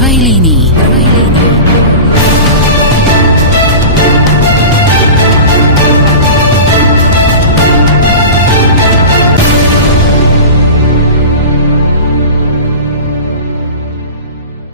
prvej línii. Prvej línii.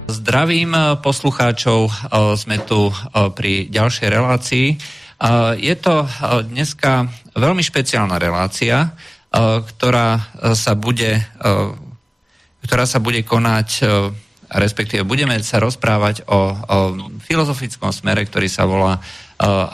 Zdravím eh, poslucháčov, eh, sme tu eh, pri ďalšej relácii. Je to dneska veľmi špeciálna relácia, ktorá sa bude, ktorá sa bude konať, respektíve budeme sa rozprávať o, o filozofickom smere, ktorý sa volá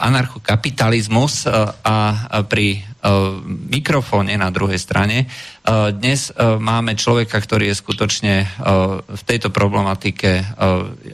anarchokapitalizmus a pri mikrofóne na druhej strane. Dnes máme človeka, ktorý je skutočne v tejto problematike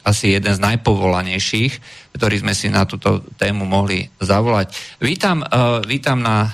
asi jeden z najpovolanejších, ktorý sme si na túto tému mohli zavolať. Vítam, vítam na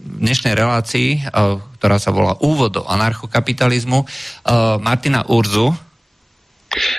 dnešnej relácii, ktorá sa volá Úvod do anarchokapitalizmu, Martina Urzu.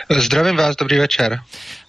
Zdravím vás, dobrý večer.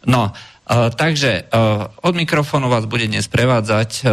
No, Uh, takže uh, od mikrofónu vás bude dnes prevádzať uh,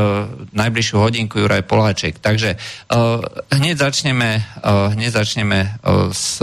najbližšiu hodinku Juraj Poláček. Takže uh, hneď začneme, uh, hneď začneme uh, s,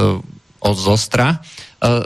od Zostra. Uh,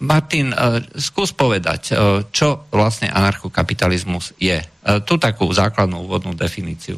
Martin, uh, skús povedať, uh, čo vlastne anarchokapitalismus je. Uh, tu takú základnú úvodnú definíciu.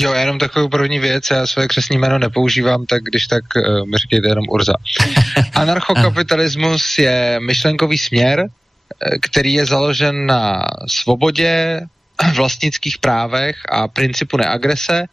Jo, jenom takovou první věc, já své křesní jméno nepoužívám, tak když tak uh, mi říkejte jenom Urza. Anarchokapitalismus je myšlenkový směr, který je založen na svobodě, vlastnických právech a principu neagrese,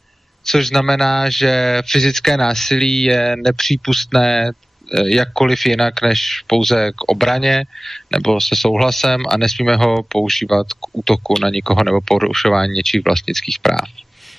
což znamená, že fyzické násilí je nepřípustné eh, jakkoliv jinak než pouze k obraně nebo se souhlasem a nesmíme ho používat k útoku na nikoho nebo porušování něčích vlastnických práv.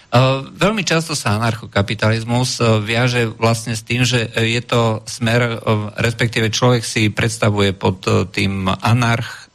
Uh, veľmi často sa anarchokapitalizmus uh, viaže vlastne s tým, že je to smer, uh, respektíve človek si predstavuje pod tým anarch,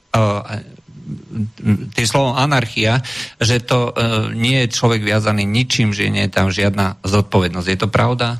tým slovom anarchia, že to nie je človek viazaný ničím, že nie je tam žiadna zodpovednosť. Je to pravda?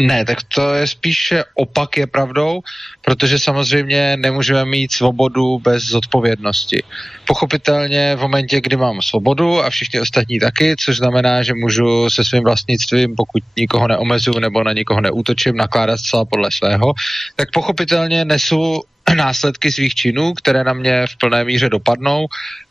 Ne, tak to je spíše opak je pravdou, protože samozřejmě nemůžeme mít svobodu bez zodpovědnosti. Pochopitelně v momentě, kdy mám svobodu a všichni ostatní taky, což znamená, že můžu se svým vlastnictvím, pokud nikoho neomezuju nebo na nikoho neútočím, nakládat zcela podle svého, tak pochopitelně nesu následky svých činů, které na mě v plné míře dopadnou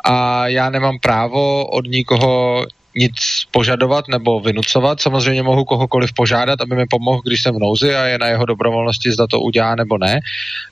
a já nemám právo od nikoho nic požadovat nebo vynucovat. Samozřejmě mohu kohokoliv požádat, aby mi pomohl, když jsem v nouzi a je na jeho dobrovolnosti, zda to udělá nebo ne,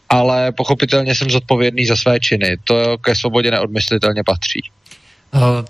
ale pochopitelně jsem zodpovědný za své činy. To ke svobodě neodmyslitelně patří.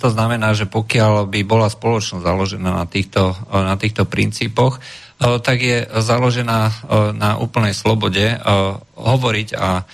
To znamená, že pokiaľ by bola spoločnosť založená na týchto, na týchto princípoch, tak je založená na úplnej slobode hovoriť a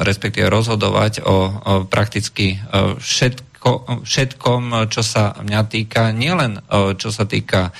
respektíve rozhodovať o prakticky všetkých všetko, všetkom, čo sa mňa týka, nielen e, čo sa týka e,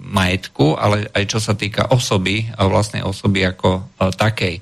majetku, ale aj čo sa týka osoby, vlastnej osoby ako e, takej.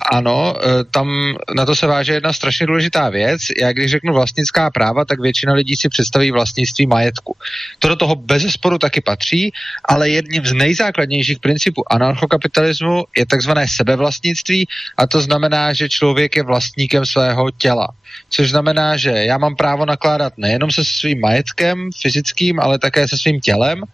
Ano, tam na to se váže jedna strašně důležitá věc. Já když řeknu vlastnická práva, tak většina lidí si představí vlastnictví majetku. To do toho bez sporu taky patří, ale jedním z nejzákladnějších principů anarchokapitalismu je takzvané sebevlastnictví a to znamená, že člověk je vlastníkem svého těla což znamená, že já mám právo nakládat nejenom se svým majetkem fyzickým, ale také se svým tělem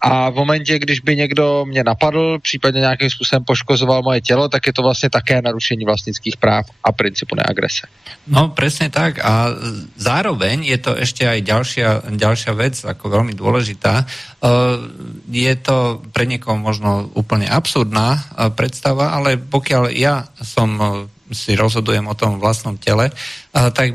a v momentě, když by někdo mě napadl, případně nějakým způsobem poškozoval moje tělo, tak je to vlastně také narušení vlastnických práv a principu neagrese. No presne tak a zároveň je to ešte aj ďalšia, ďalšia vec, ako veľmi dôležitá. Uh, je to pre niekoho možno úplne absurdná uh, predstava, ale pokiaľ ja som uh, si rozhodujem o tom vlastnom tele, tak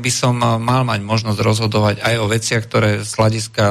by som mal mať možnosť rozhodovať aj o veciach, ktoré z hľadiska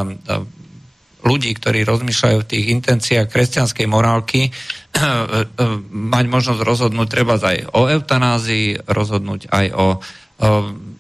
ľudí, ktorí rozmýšľajú v tých intenciách kresťanskej morálky, mať možnosť rozhodnúť treba aj o eutanázii, rozhodnúť aj o,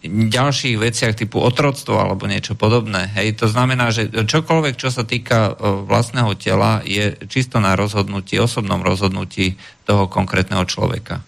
ďalších veciach typu otroctvo alebo niečo podobné. Hej, to znamená, že čokoľvek, čo sa týka vlastného tela, je čisto na rozhodnutí, osobnom rozhodnutí toho konkrétneho človeka.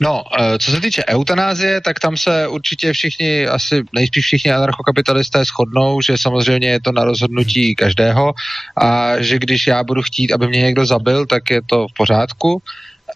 No, eh, co se týče eutanázie, tak tam se určitě všichni, asi nejspíš všichni anarchokapitalisté shodnou, že samozřejmě je to na rozhodnutí každého a že když já budu chtít, aby mě někdo zabil, tak je to v pořádku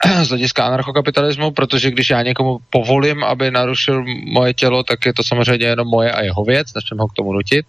z hlediska anarchokapitalismu, protože když já někomu povolím, aby narušil moje tělo, tak je to samozřejmě jenom moje a jeho věc, nesmím ho k tomu nutit.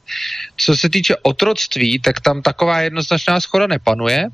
Co se týče otroctví, tak tam taková jednoznačná schoda nepanuje,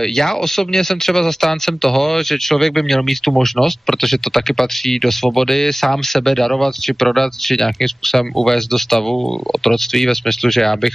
já osobně jsem třeba zastáncem toho, že člověk by měl mít tu možnost, protože to taky patří do svobody, sám sebe darovat, či prodat, či nějakým způsobem uvést do stavu otroctví ve smyslu, že já bych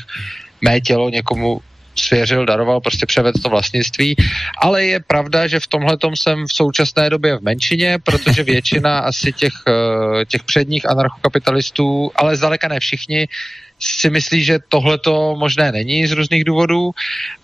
mé tělo někomu svěřil, daroval, prostě převedl to vlastnictví. Ale je pravda, že v tomhle jsem v současné době v menšině, protože většina asi těch, eh, těch předních anarchokapitalistů, ale zdaleka ne všichni, si myslí, že tohle to možné není z různých důvodů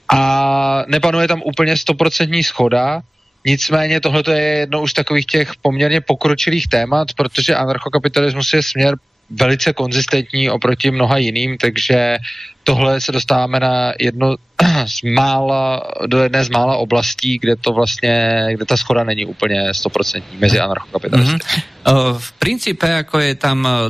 a nepanuje tam úplně stoprocentní schoda, Nicméně tohle je jedno už takových těch poměrně pokročilých témat, protože anarchokapitalismus je směr velice konzistentní oproti mnoha jiným, takže tohle se dostáváme na jedno z mála, do jedné z mála oblastí, kde to vlastně, kde ta schoda není úplně stoprocentní mezi anarchokapitalisty. Mm-hmm. V princípe, ako je tam e,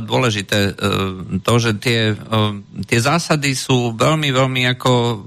dôležité e, to, že tie zásady sú veľmi, veľmi ako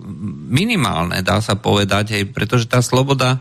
minimálne, dá sa povedať, hej, pretože tá sloboda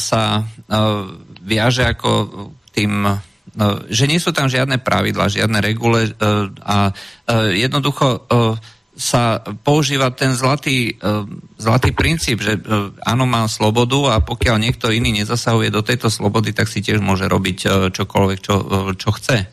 sa viaže ako tým že nie sú tam žiadne pravidla, žiadne regule e, a e, jednoducho sa používa ten zlatý, zlatý princíp, že áno, mám slobodu a pokiaľ niekto iný nezasahuje do tejto slobody, tak si tiež môže robiť čokoľvek, čo, čo chce.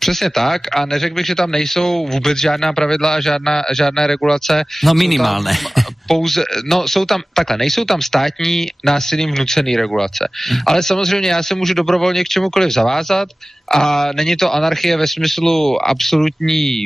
Přesně tak a neřekl bych, že tam nejsou vůbec žádná pravidla a žádná, žádné regulace. No minimálne. Pouze, no jsou tam, takhle, nejsou tam státní násilím vnucený regulace. Hmm. Ale samozřejmě já se můžu dobrovolně k čemukoliv zavázat a není to anarchie ve smyslu absolutní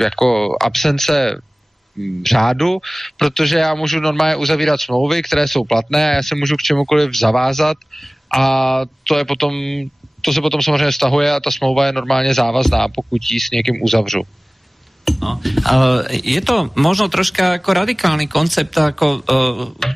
jako absence hm, řádu, protože já můžu normálně uzavírat smlouvy, které jsou platné a já se můžu k čemukoliv zavázat a to je potom to se potom samozřejmě stahuje a ta smlouva je normálně závazná, pokud ji s někým uzavřu. No, je to možno troška ako radikálny koncept, ako,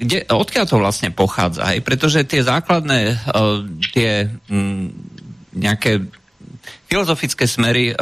kde, odkiaľ to vlastne pochádza, hej? pretože tie základné, tie nejaké filozofické smery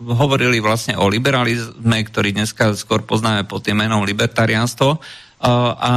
hovorili vlastne o liberalizme, ktorý dneska skôr poznáme pod tým menom libertariánstvo, a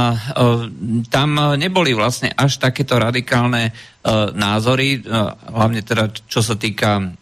tam neboli vlastne až takéto radikálne názory, hlavne teda čo sa týka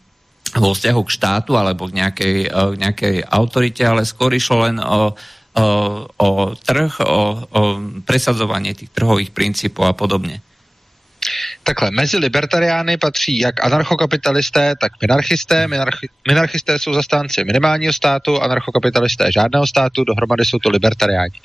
vo vzťahu k štátu alebo k nejakej, k nejakej autorite, ale skôr išlo len o, o, o trh, o, o presadzovanie tých trhových princípov a podobne. Takhle, mezi libertariány patří jak anarchokapitalisté, tak minarchisté. Minarchi, minarchisté jsou zastánci minimálního státu, anarchokapitalisté žádného státu, dohromady jsou to libertariáni.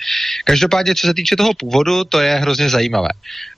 Každopádně, co se týče toho původu, to je hrozně zajímavé.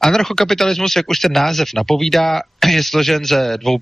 Anarchokapitalismus, jak už ten název napovídá, je složen ze dvou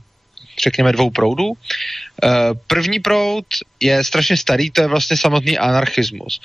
řekněme, dvou proudů. Eh, první proud je strašně starý, to je vlastně samotný anarchismus.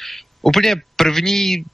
Úplně první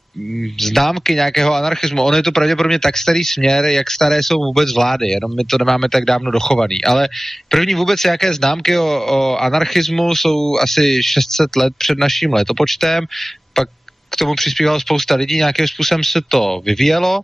známky nějakého anarchismu. Ono je to pravděpodobně tak starý směr, jak staré jsou vůbec vlády, jenom my to nemáme tak dávno dochovaný. Ale první vůbec nějaké známky o, o anarchismu jsou asi 600 let před naším letopočtem, pak k tomu přispívalo spousta lidí, nějakým způsobem se to vyvíjelo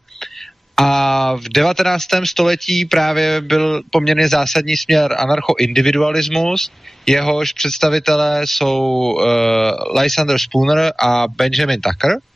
a v 19. století právě byl poměrně zásadní směr anarcho-individualismus, jehož představitelé jsou uh, Lysander Spooner a Benjamin Tucker –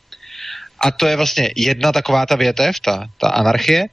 a to je vlastně jedna taková ta větev, ta, ta anarchie.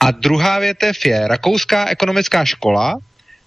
A druhá větev je Rakouská ekonomická škola,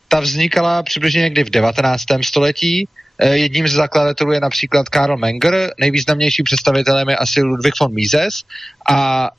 ta vznikala přibližně někdy v 19. století. Eh, jedním z zakladatelů je například Karl Menger, nejvýznamnější představitelem je asi Ludwig von Mises a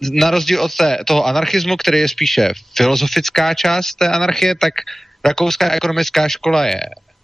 na rozdíl od té, toho anarchismu, který je spíše filozofická část té anarchie, tak Rakouská ekonomická škola je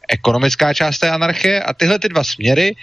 ekonomická část té anarchie a tyhle ty dva směry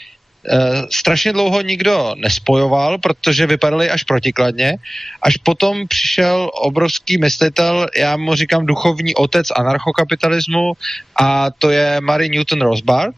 Uh, strašně dlouho nikdo nespojoval, protože vypadaly až protikladně. Až potom přišel obrovský myslitel, já mu říkám duchovní otec anarchokapitalismu a to je Mary Newton Rosbart.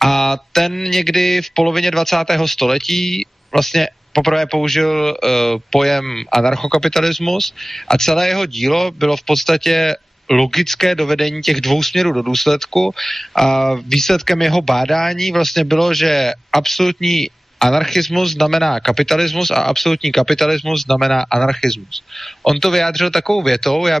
A ten někdy v polovině 20. století vlastně poprvé použil uh, pojem anarchokapitalismus a celé jeho dílo bylo v podstatě logické dovedení těch dvou směrů do důsledku a výsledkem jeho bádání vlastně bylo, že absolutní anarchismus znamená kapitalismus a absolutní kapitalismus znamená anarchismus. On to vyjádřil takovou větou, já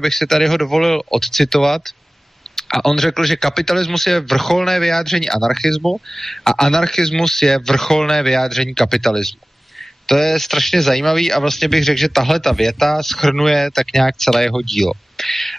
bych si tady ho dovolil odcitovat, a on řekl, že kapitalismus je vrcholné vyjádření anarchismu a anarchismus je vrcholné vyjádření kapitalismu. To je strašně zajímavý a vlastně bych řekl, že tahle ta věta schrnuje tak nějak celé jeho dílo.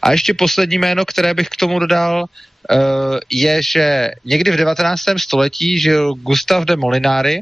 A ještě poslední jméno, které bych k tomu dodal, eh, je, že někdy v 19. století žil Gustav de Molinari,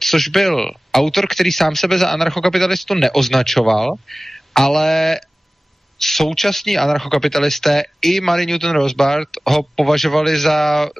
což byl autor, který sám sebe za anarchokapitalistu neoznačoval, ale současní anarchokapitalisté i Mary Newton Rosbart ho považovali za eh,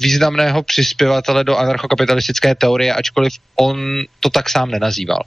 významného přispěvatele do anarchokapitalistické teorie, ačkoliv on to tak sám nenazýval.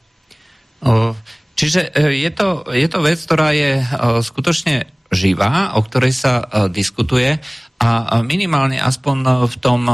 čiže eh, je to, je to vec, ktorá je skutočne živá, o ktorej sa diskutuje a minimálne aspoň v tom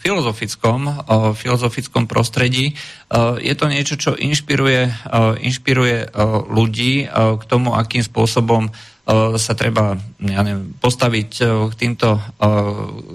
filozofickom, filozofickom prostredí je to niečo, čo inšpiruje, inšpiruje ľudí k tomu, akým spôsobom sa treba ja neviem, postaviť k týmto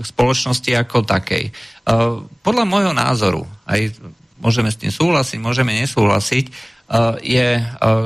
spoločnosti ako takej. Podľa môjho názoru, aj môžeme s tým súhlasiť, môžeme nesúhlasiť, je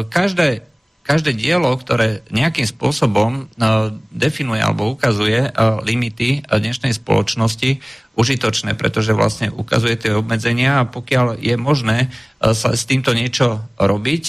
každé každé dielo, ktoré nejakým spôsobom uh, definuje alebo ukazuje uh, limity uh, dnešnej spoločnosti, užitočné, pretože vlastne ukazuje tie obmedzenia a pokiaľ je možné sa s týmto niečo robiť,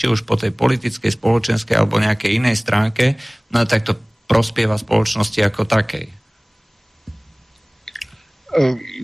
či už po tej politickej, spoločenskej alebo nejakej inej stránke, no, tak to prospieva spoločnosti ako takej.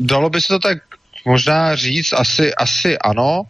Dalo by se to tak možná říct, asi, asi ano.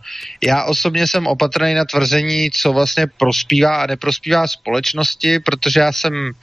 Já osobně jsem opatrný na tvrzení, co vlastně prospívá a neprospívá společnosti, protože já jsem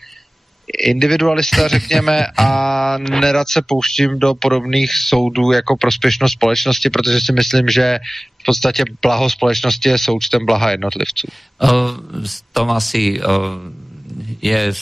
individualista, řekněme, a nerad se pouštím do podobných soudů jako prospěšnost společnosti, protože si myslím, že v podstatě blaho společnosti je součtem blaha jednotlivců. Uh, s tom asi uh, je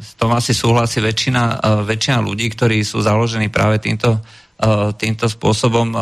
s tom asi súhlasí väčšina, uh, väčšina ľudí, ktorí sú založení práve týmto Eh, týmto spôsobom. Eh,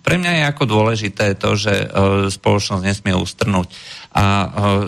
pre mňa je ako dôležité to, že eh, spoločnosť nesmie ustrnúť a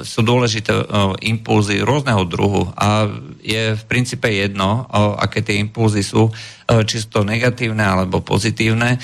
sú dôležité impulzy rôzneho druhu a je v princípe jedno, aké tie impulzy sú, či sú to negatívne alebo pozitívne,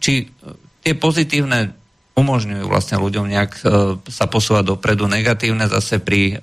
či tie pozitívne umožňujú vlastne ľuďom nejak sa posúvať dopredu, negatívne zase pri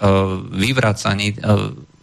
vyvracaní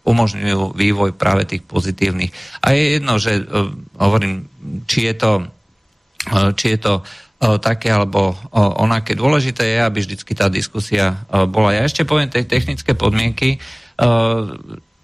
umožňujú vývoj práve tých pozitívnych. A je jedno, že uh, hovorím, či je to, uh, či je to uh, také alebo onaké. Dôležité je, aby vždycky tá diskusia bola. Ja ešte poviem tej technické podmienky.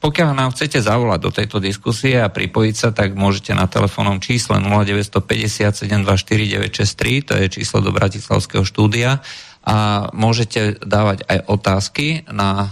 Pokiaľ nám chcete zavolať do tejto diskusie a pripojiť sa, tak môžete na telefónnom čísle 0950 724 963, to je číslo do Bratislavského štúdia a môžete dávať aj otázky na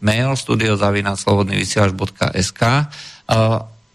mail studiozavinaslobodnyvysielač.sk uh,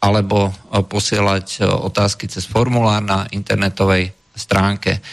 alebo uh, posielať uh, otázky cez formulár na internetovej stránke.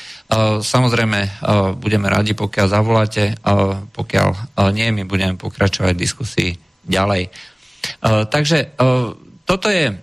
Samozrejme, budeme radi, pokiaľ zavoláte, pokiaľ nie, my budeme pokračovať v diskusii ďalej. Takže toto je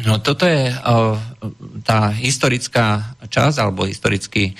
No, toto je tá historická časť alebo historický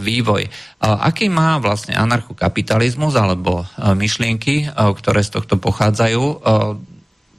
vývoj. Aký má vlastne anarchokapitalizmus alebo e, myšlienky, e, ktoré z tohto pochádzajú,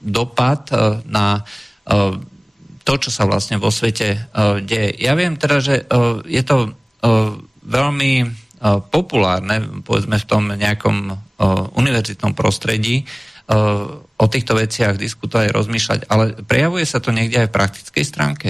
dopad na to, čo sa vlastne vo svete deje. Ja viem teda, že je to veľmi populárne, povedzme v tom nejakom univerzitnom prostredí, o týchto veciach diskutovať, rozmýšľať, ale prejavuje sa to niekde aj v praktickej stránke?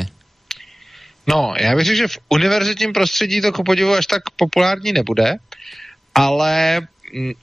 No, já bych řekl, že v univerzitním prostředí to ku podivu až tak populární nebude, ale mm,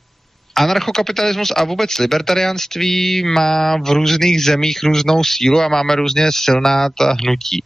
anarchokapitalismus a vůbec libertariánství má v různých zemích různou sílu a máme různě silná ta hnutí.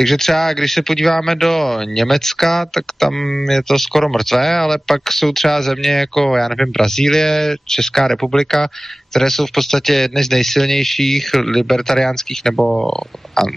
Takže třeba, když se podíváme do Německa, tak tam je to skoro mrtvé, ale pak jsou třeba země jako, já nevím, Brazílie, Česká republika, které jsou v podstatě jedny z nejsilnějších libertariánských, nebo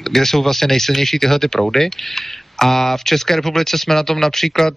kde jsou vlastně nejsilnější tyhle ty proudy. A v České republice jsme na tom například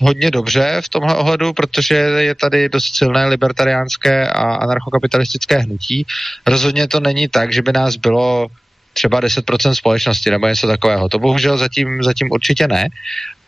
hodně dobře v tomhle ohledu, protože je tady dost silné libertariánské a anarchokapitalistické hnutí. Rozhodně to není tak, že by nás bylo třeba 10% společnosti nebo něco takového. To bohužel zatím, zatím určitě ne.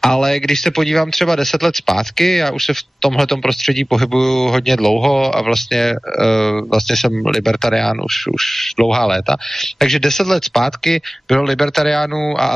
Ale když se podívám třeba 10 let zpátky, já už se v tomhle prostředí pohybuju hodně dlouho a vlastně, uh, vlastně jsem libertarián už, už dlouhá léta. Takže 10 let zpátky bylo libertariánů a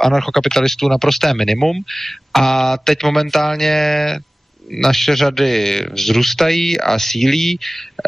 anarchokapitalistů, naprosté minimum a teď momentálně naše řady vzrůstají a sílí.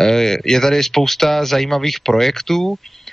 Eh, je tady spousta zajímavých projektů, Eh,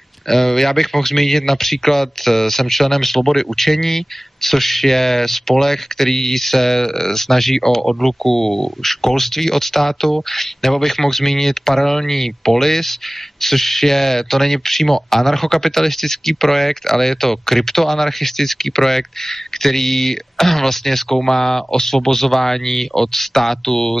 já bych mohl zmínit například, eh, jsem členem Slobody učení, což je spolek, který se eh, snaží o odluku školství od státu, nebo bych mohl zmínit paralelní polis, což je, to není přímo anarchokapitalistický projekt, ale je to kryptoanarchistický projekt, který vlastně zkoumá osvobozování od státu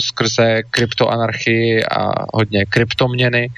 skrze kryptoanarchii a hodně kryptoměny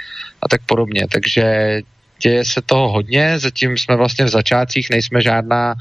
a tak podobně. Takže děje se toho hodně, zatím jsme vlastně v začátcích, nejsme žádná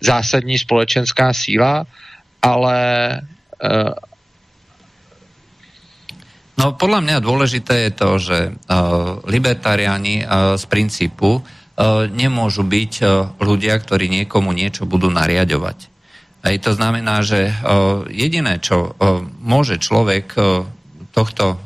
zásadní společenská síla, ale uh, No podľa mňa dôležité je to, že uh, libertariáni uh, z princípu uh, nemôžu byť uh, ľudia, ktorí niekomu niečo budú nariadovať. Aj to znamená, že uh, jediné, čo uh, môže človek uh, tohto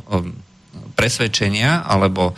presvedčenia alebo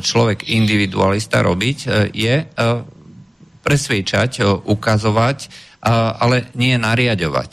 človek individualista robiť, e, je e, presviečať, ukazovať, ale nie nariadovať.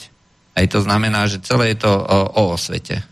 Aj to znamená, že celé je to o osvete.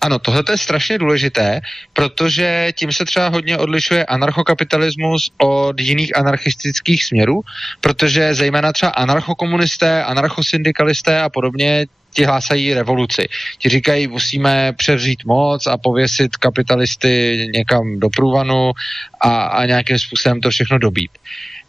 Ano, tohle je strašně důležité, protože tím se třeba hodně odlišuje anarchokapitalismus od jiných anarchistických směrů, protože zejména třeba anarchokomunisté, anarchosyndikalisté a podobně ti hlásají revoluci. Ti říkají, musíme převzít moc a pověsit kapitalisty někam do průvanu a, a nějakým způsobem to všechno dobít.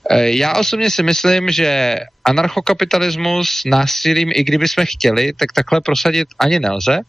E, já osobně si myslím, že anarchokapitalismus násilím, i kdyby jsme chtěli, tak takhle prosadit ani nelze,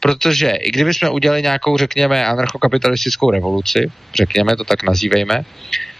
protože i kdyby jsme udělali nějakou, řekněme, anarchokapitalistickou revoluci, řekněme to tak nazývejme,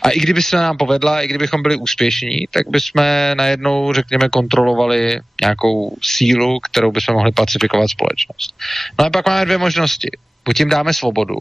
a i kdyby se nám povedla, i kdybychom byli úspěšní, tak bychom najednou, řekněme, kontrolovali nějakou sílu, kterou bychom mohli pacifikovat společnost. No a pak máme dvě možnosti. Buď jim dáme svobodu,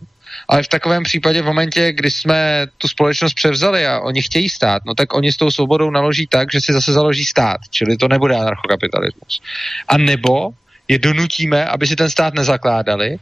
ale v takovém případě v momentě, kdy jsme tu společnost převzali a oni chtějí stát, no tak oni s tou svobodou naloží tak, že si zase založí stát, čili to nebude anarchokapitalismus. A nebo je donutíme, aby si ten stát nezakládali,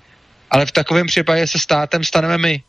ale v takovém případě se státem staneme my.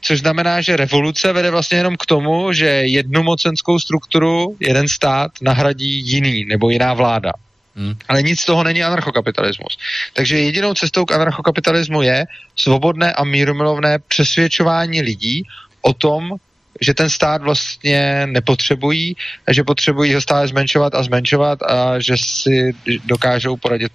Což znamená, že revoluce vede vlastně jenom k tomu, že jednu mocenskou strukturu, jeden stát nahradí jiný nebo jiná vláda. Hmm. Ale nic z toho není anarchokapitalismus. Takže jedinou cestou k anarchokapitalismu je svobodné a mírumilovné přesvědčování lidí o tom, že ten stát vlastně nepotřebují, že potřebují ho stále zmenšovat a zmenšovat a že si dokážou poradit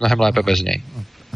mnohem lépe bez něj.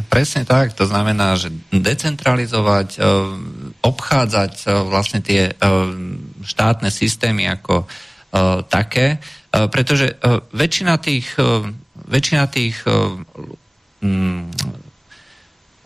Presne tak, to znamená, že decentralizovať, eh, obchádzať eh, vlastne tie eh, štátne systémy ako také, pretože väčšina tých, väčšina tých mm,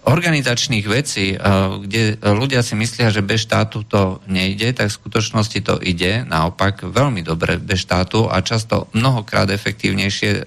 organizačných vecí, kde ľudia si myslia, že bez štátu to nejde, tak v skutočnosti to ide naopak veľmi dobre bez štátu a často mnohokrát efektívnejšie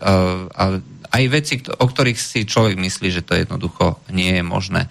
a aj veci, o ktorých si človek myslí, že to jednoducho nie je možné.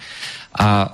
A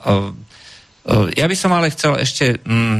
ja by som ale chcel ešte mm,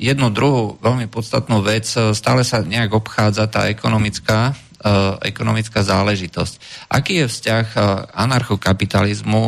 jednu druhú veľmi podstatnú vec. Stále sa nejak obchádza tá ekonomická, e, ekonomická záležitosť. Aký je vzťah anarchokapitalizmu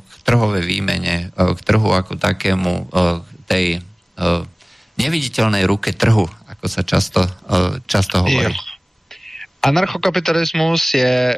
k trhovej výmene, k trhu ako takému, tej neviditeľnej ruke trhu, ako sa často, často hovorí? Anarchokapitalismus je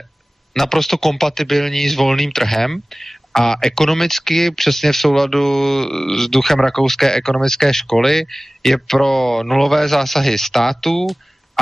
naprosto kompatibilní s volným trhem a ekonomicky, přesně v souladu s duchem rakouské ekonomické školy, je pro nulové zásahy států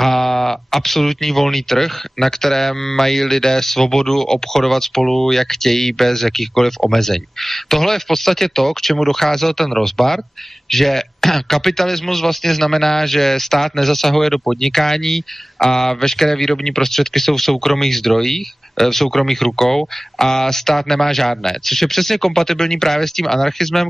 a absolutní volný trh, na kterém mají lidé svobodu obchodovat spolu, jak chtějí, bez jakýchkoliv omezení. Tohle je v podstatě to, k čemu docházel ten rozbart, že kapitalismus vlastně znamená, že stát nezasahuje do podnikání a veškeré výrobní prostředky jsou v soukromých zdrojích Eh, v soukromých rukou a stát nemá žádné, což je přesně kompatibilní právě s tím anarchismem,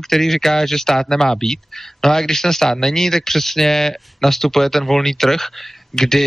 který říká, že stát nemá být. No a když ten stát není, tak přesně nastupuje ten volný trh, kdy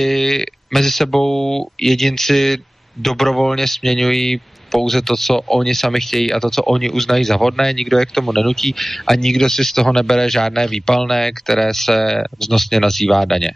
mezi sebou jedinci dobrovolně směňují pouze to, co oni sami chtějí a to, co oni uznají za vhodné, nikdo je k tomu nenutí a nikdo si z toho nebere žádné výpalné, které se vznosně nazývá daně.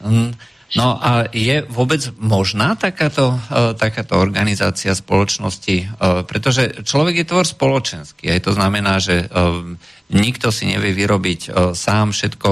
Mm. No a je vôbec možná takáto, uh, takáto organizácia spoločnosti? Uh, pretože človek je tvor spoločenský. Aj to znamená, že uh, nikto si nevie vyrobiť sám všetko,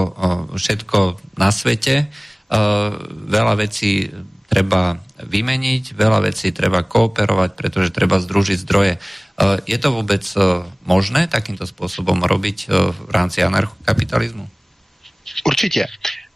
všetko na svete. Uh, veľa vecí treba vymeniť, veľa vecí treba kooperovať, pretože treba združiť zdroje. Uh, je to vôbec uh, možné takýmto spôsobom robiť v rámci anarchokapitalizmu? Určitě.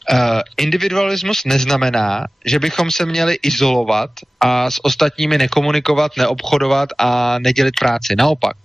Uh, individualismus neznamená, že bychom se měli izolovat a s ostatními nekomunikovat, neobchodovat a nedělit práci. Naopak,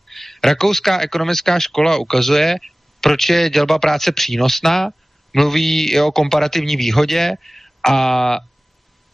Rakouská ekonomická škola ukazuje, proč je dělba práce přínosná, mluví o komparativní výhodě a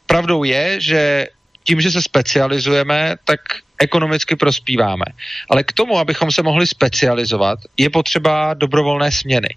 pravdou je, že tím, že se specializujeme, tak ekonomicky prospíváme. Ale k tomu, abychom se mohli specializovat, je potřeba dobrovolné směny.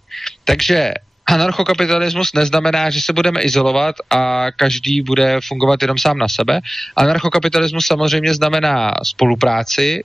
Takže anarchokapitalismus neznamená, že se budeme izolovat a každý bude fungovat jenom sám na sebe. Anarchokapitalismus samozřejmě znamená spolupráci,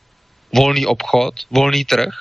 volný obchod, volný trh,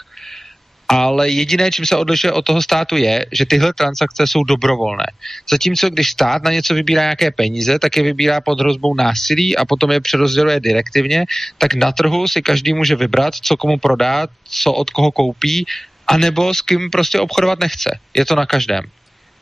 ale jediné, čím se odlišuje od toho státu, je, že tyhle transakce jsou dobrovolné. Zatímco když stát na něco vybírá nějaké peníze, tak je vybírá pod hrozbou násilí a potom je přerozděluje direktivně, tak na trhu si každý může vybrat, co komu prodá, co od koho koupí, anebo s kým prostě obchodovat nechce. Je to na každém.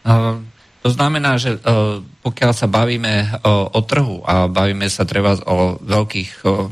Uh, to znamená, že uh, pokiaľ sa bavíme uh, o trhu a bavíme sa treba o veľkých, uh,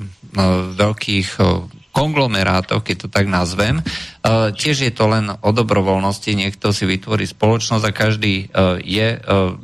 veľkých uh, konglomerátoch, keď to tak nazvem. Uh, tiež je to len o dobrovoľnosti, niekto si vytvorí spoločnosť a každý uh, je, uh,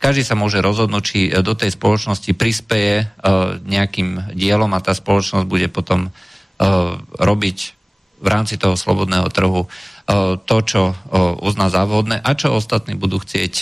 každý sa môže rozhodnúť, či do tej spoločnosti prispeje nejakým dielom a tá spoločnosť bude potom robiť v rámci toho slobodného trhu to, čo uzná závodné a čo ostatní budú chcieť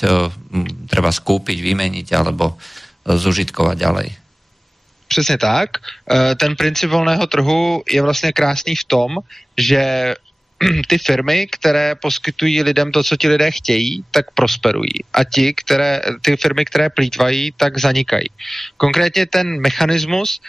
treba skúpiť, vymeniť alebo zužitkovať ďalej. Přesně tak. Eh, ten princip volného trhu je vlastně krásný v tom, že ty firmy, které poskytují lidem to, co ti lidé chtějí, tak prosperují. A ti, které, ty firmy, které plítvají, tak zanikají. Konkrétně ten mechanismus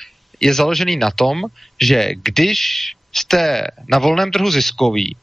je založený na tom, že když jste na volném trhu ziskový,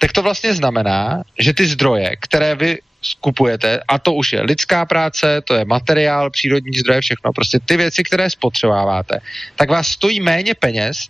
tak to vlastně znamená, že ty zdroje, které vy skupujete, a to už je lidská práce, to je materiál, přírodní zdroje, všechno, prostě ty věci, které spotřebováváte, tak vás stojí méně peněz,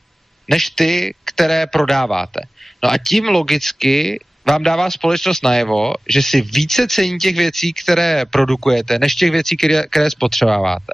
než ty, které prodáváte. No a tím logicky vám dává společnost najevo, že si více cení těch věcí, které produkujete, než těch věcí, které, které spotřebováváte.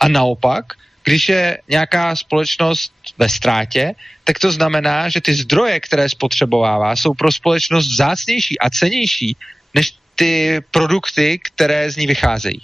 A naopak, když je nějaká společnost ve ztrátě, tak to znamená, že ty zdroje, které spotřebovává, jsou pro společnost vzácnější a cenější než ty produkty, které z ní vycházejí.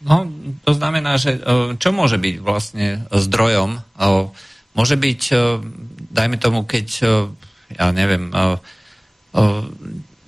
No, to znamená, že čo môže byť vlastne zdrojom? Môže byť, dajme tomu, keď, ja neviem,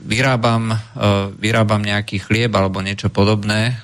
vyrábam, vyrábam nejaký chlieb alebo niečo podobné,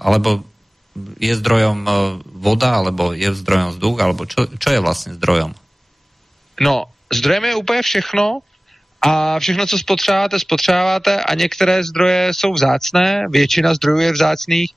alebo je zdrojom voda, alebo je zdrojom vzduch, alebo čo, čo je vlastne zdrojom? No, zdrojem je úplně všechno, a všechno, co spotřebáváte, spotřebáváte a některé zdroje jsou vzácné, většina zdrojů je vzácných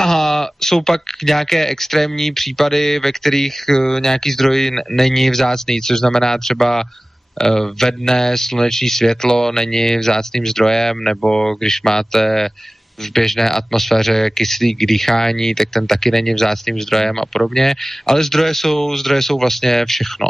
a jsou pak nějaké extrémní případy, ve kterých uh, nějaký zdroj není vzácný, což znamená třeba uh, ve dne sluneční světlo není vzácným zdrojem, nebo když máte v běžné atmosféře kyslík dýchání, tak ten taky není vzácným zdrojem a podobně, ale zdroje jsou, zdroje jsou vlastně všechno.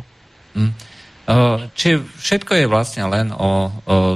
Hmm. Či všetko je vlastne len o, o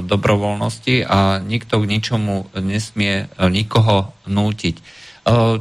dobrovoľnosti a nikto k ničomu nesmie e, nikoho nútiť.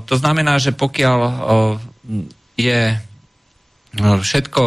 To znamená, že pokiaľ je všetko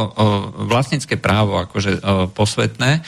vlastnícke právo akože posvetné,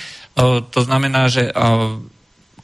to znamená, že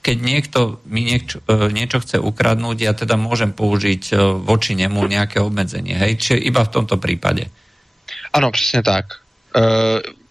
keď niekto mi niečo, niečo chce ukradnúť, ja teda môžem použiť voči nemu nejaké obmedzenie. Hej? Čiže iba v tomto prípade. Ano, přesně tak.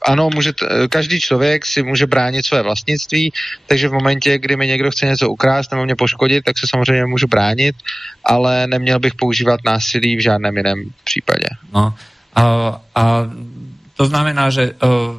Ano, může t- každý člověk si může bránit své vlastnictví, takže v momentě, kdy mi někdo chce něco ukrást nebo mě poškodit, tak se samozřejmě můžu bránit, ale neměl bych používat násilí v žádném jiném případě. No, a, a to znamená, že uh,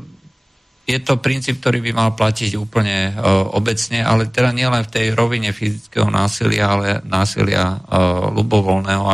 je to princíp, ktorý by mal platiť úplne uh, obecne, ale teda nielen v tej rovine fyzického násilia, ale násilia uh, ľubovoľného,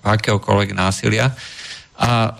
akéhokoľvek násilia. A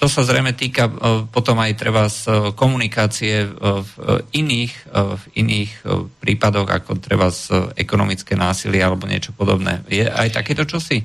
to sa zrejme týka potom aj treba z komunikácie v iných, v iných prípadoch, ako treba z ekonomické násilie alebo niečo podobné. Je aj takéto čosi?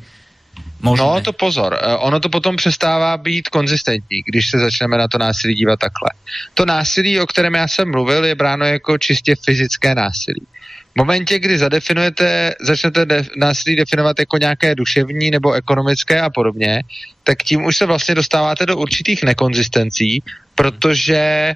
Možné. No to pozor, e, ono to potom přestává být konzistentní, když se začneme na to násilí dívat takhle. To násilí, o kterém já jsem mluvil, je bráno jako čistě fyzické násilí. V momentě, kdy zadefinujete, začnete de, násilí definovat jako nějaké duševní nebo ekonomické a podobně, tak tím už se vlastně dostáváte do určitých nekonzistencí, protože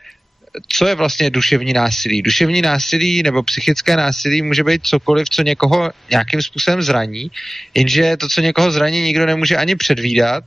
co je vlastně duševní násilí. Duševní násilí nebo psychické násilí může být cokoliv, co někoho nějakým způsobem zraní, jenže to, co někoho zraní, nikdo nemůže ani předvídat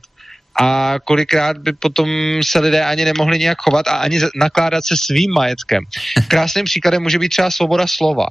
a kolikrát by potom se lidé ani nemohli nějak chovat a ani nakládat se svým majetkem. Krásným příkladem může být třeba svoboda slova.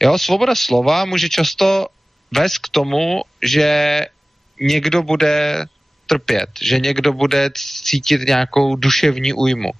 Jo, svoboda slova může často vést k tomu, že někdo bude trpět, že někdo bude cítit nějakou duševní újmu.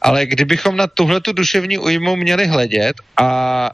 Ale kdybychom na tuhle tu duševní újmu měli hledět a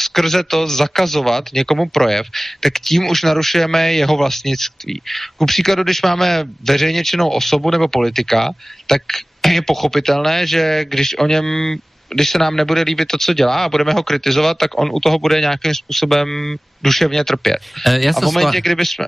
skrze to zakazovat někomu projev, tak tím už narušujeme jeho vlastnictví. Ku příkladu, když máme veřejně činnou osobu nebo politika, tak je pochopitelné, že když o něm když se nám nebude líbit to, co dělá a budeme ho kritizovat, tak on u toho bude nějakým způsobem duševně trpět. E, ja a v momentě, svá... kdyby jsme...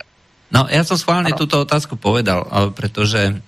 No, ja som schválne túto otázku povedal, pretože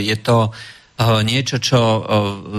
je to niečo, čo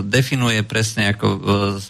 definuje presne ako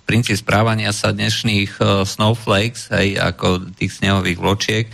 princíp správania sa dnešných snowflakes, hej, ako tých snehových vločiek,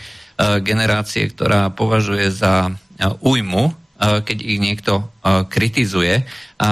generácie, ktorá považuje za újmu, keď ich niekto kritizuje. A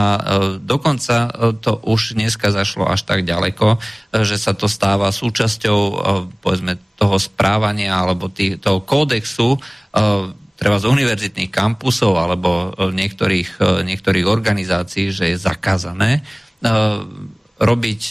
dokonca to už dneska zašlo až tak ďaleko, že sa to stáva súčasťou povedzme toho správania alebo tý, toho kódexu treba z univerzitných kampusov alebo niektorých, niektorých organizácií, že je zakázané robiť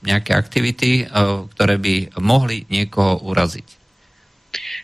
nejaké aktivity, ktoré by mohli niekoho uraziť.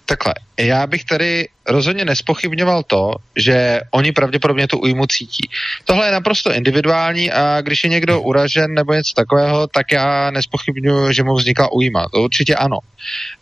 Takhle, já bych tady rozhodně nespochybňoval to, že oni pravděpodobně tu újmu cítí. Tohle je naprosto individuální a když je někdo uražen nebo něco takového, tak já nespochybňuji, že mu vznikla újma. To určitě ano.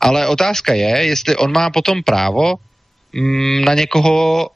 Ale otázka je, jestli on má potom právo Mm, na někoho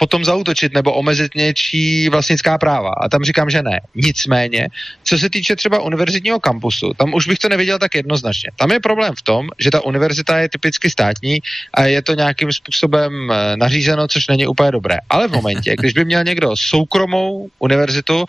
potom zautočit nebo omezit něčí vlastnická práva. A tam říkám, že ne. Nicméně, co se týče třeba univerzitního kampusu, tam už bych to neviděl tak jednoznačně. Tam je problém v tom, že ta univerzita je typicky státní a je to nějakým způsobem eh, nařízeno, což není úplně dobré. Ale v momentě, když by měl někdo soukromou univerzitu,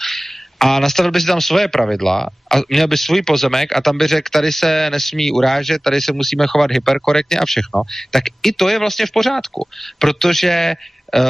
a nastavil by si tam svoje pravidla a měl by svůj pozemek a tam by řekl, tady se nesmí urážet, tady se musíme chovat hyperkorektně a všechno, tak i to je vlastně v pořádku, protože uh,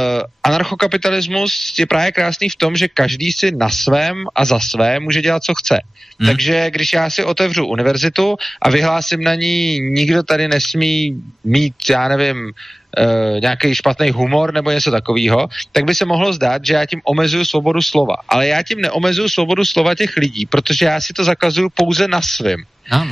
anarchokapitalismus je právě krásný v tom, že každý si na svém a za své může dělat, co chce. Hmm. Takže když já si otevřu univerzitu a vyhlásím na ní, nikdo tady nesmí mít, já nevím, uh, nějaký špatný humor nebo něco takového, tak by se mohlo zdát, že já tím omezuju svobodu slova. Ale já tím neomezuju svobodu slova těch lidí, protože já si to zakazuju pouze na svém.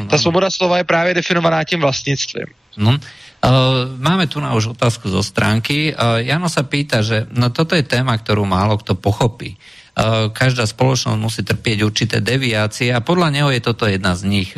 Ta svoboda slova je právě definovaná tím vlastnictvím. No. Uh, máme tu na už otázku zo stránky. Uh, Jano sa pýta, že no toto je téma, ktorú málo kto pochopí. Uh, každá spoločnosť musí trpieť určité deviácie a podľa neho je toto jedna z nich.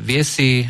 Vie si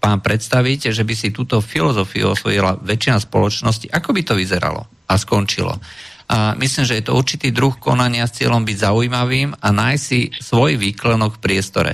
pán predstaviť, že by si túto filozofiu osvojila väčšina spoločnosti? Ako by to vyzeralo a skončilo? A myslím, že je to určitý druh konania s cieľom byť zaujímavým a nájsť si svoj výklenok v priestore.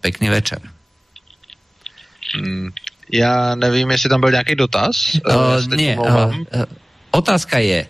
Pekný večer. Mm, já nevím, jestli tam byl nějaký dotaz. Uh, nie, uh, otázka je,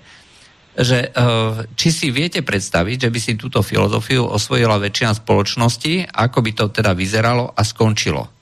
že uh, či si viete predstaviť, že by si túto filozofiu osvojila väčšina spoločnosti, ako by to teda vyzeralo a skončilo?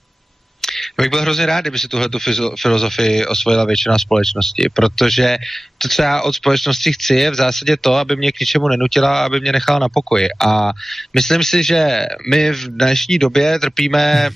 Já bych byl hrozně rád, kdyby si tuhle filozofii osvojila většina společnosti, protože to, co já od společnosti chci, je v zásadě to, aby mě k ničemu nenutila, aby mě nechala na pokoji. A myslím si, že my v dnešní době trpíme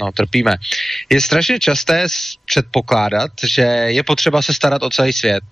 no, trpíme. Je strašně časté předpokládat, že je potřeba se starat o celý svět.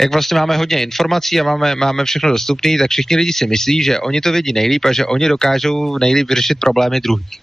Jak vlastně máme hodně informací a máme, máme všechno dostupné, tak všichni lidi si myslí, že oni to vědí nejlíp a že oni dokážou nejlíp vyřešit problémy druhých.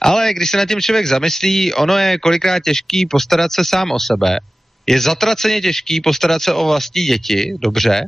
Ale když se nad tím člověk zamyslí, ono je kolikrát těžký postarat se sám o sebe, je zatraceně těžký postarat se o vlastní děti, dobře,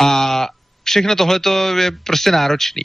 a všechno tohle je prostě náročný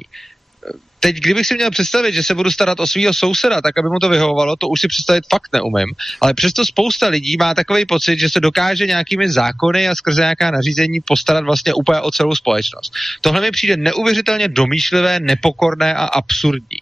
teď, kdybych si měl představit, že se budu starat o svého souseda, tak aby mu to vyhovovalo, to už si představit fakt neumím. Ale přesto spousta lidí má takový pocit, že se dokáže nějakými zákony a skrze nějaká nařízení postarat vlastně úplně o celou společnost. Tohle mi přijde neuvěřitelně domýšlivé, nepokorné a absurdní.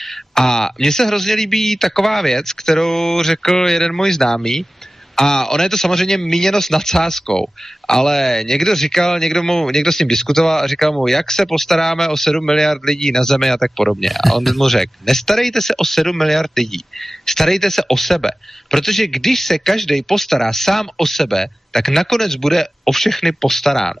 A mně se hrozně líbí taková věc, kterou řekl jeden můj známý, a ono je to samozřejmě míněno s nadsázkou, ale někdo říkal, někdo, mu, někdo s ním diskutoval a říkal mu, jak se postaráme o 7 miliard lidí na zemi a tak podobně. A on mu řekl, nestarejte se o 7 miliard lidí, starejte se o sebe, protože když se každý postará sám o sebe, tak nakonec bude o všechny postaráno.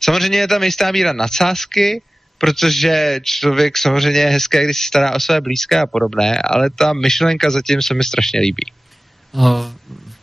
Samozřejmě je tam jistá míra nadsázky, protože člověk samozřejmě je hezké, když se stará o své blízké a podobné, ale ta myšlenka zatím se mi strašně líbí.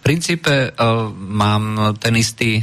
Princípe mám ten istý,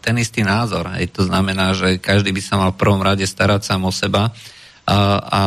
ten istý názor. Hej. To znamená, že každý by sa mal v prvom rade starať sám o seba. A, a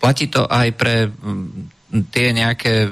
platí to aj pre tie nejaké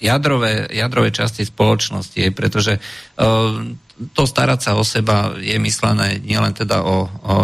jadrové, jadrové časti spoločnosti, pretože to starať sa o seba je myslené nielen teda o, o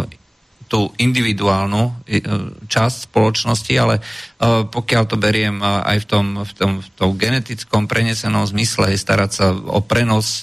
tú individuálnu e, časť spoločnosti, ale e, pokiaľ to beriem e, aj v tom, v tom, v tom genetickom prenesenom zmysle, starať sa o prenos,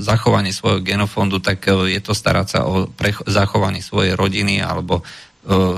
zachovanie svojho genofondu, tak je to starať sa o zachovanie svojej rodiny alebo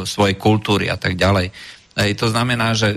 svojej kultúry a tak ďalej. To znamená, že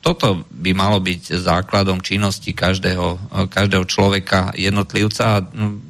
toto by malo byť základom činnosti každého, každého človeka, jednotlivca a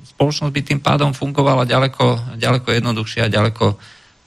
spoločnosť by tým pádom fungovala ďaleko, ďaleko jednoduchšie a ďaleko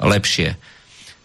lepšie.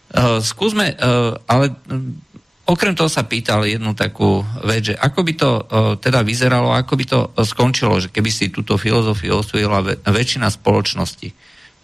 Uh, skúsme, uh, ale uh, okrem toho sa pýtal jednu takú vec, že ako by to uh, teda vyzeralo, ako by to skončilo, že keby si túto filozofiu osvojila ve- väčšina spoločnosti.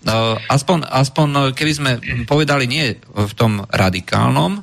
Uh, aspoň, aspoň keby sme povedali nie v tom radikálnom uh,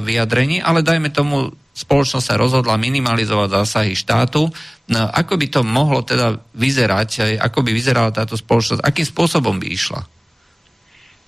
vyjadrení, ale dajme tomu spoločnosť sa rozhodla minimalizovať zásahy štátu. No, ako by to mohlo teda vyzerať, ako by vyzerala táto spoločnosť, akým spôsobom by išla?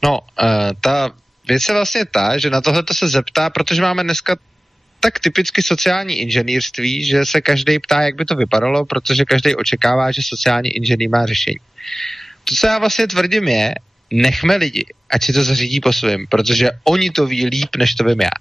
No, uh, ta věc je vlastně ta, že na tohle se zeptá, protože máme dneska tak typicky sociální inženýrství, že se každý ptá, jak by to vypadalo, protože každý očekává, že sociální inženýr má řešení. To, co já vlastně tvrdím, je, nechme lidi, ať si to zařídí po svém, protože oni to ví líp, než to vím já.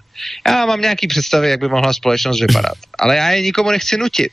Já mám nějaký představy, jak by mohla společnost vypadat, ale já je nikomu nechci nutit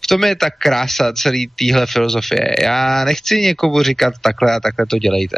v tom je ta krása celé téhle filozofie. Já nechci někomu říkat takhle a takhle to dělejte.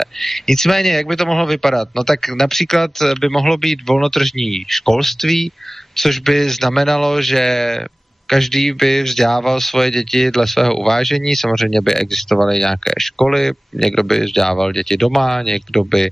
Nicméně, jak by to mohlo vypadat? No tak například by mohlo být volnotržní školství, což by znamenalo, že každý by vzdělával svoje děti dle svého uvážení, samozřejmě by existovaly nějaké školy, někdo by vzdělával děti doma, někdo by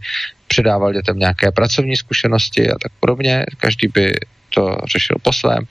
předával dětem nějaké pracovní zkušenosti a tak podobně, každý by to řešil po svém.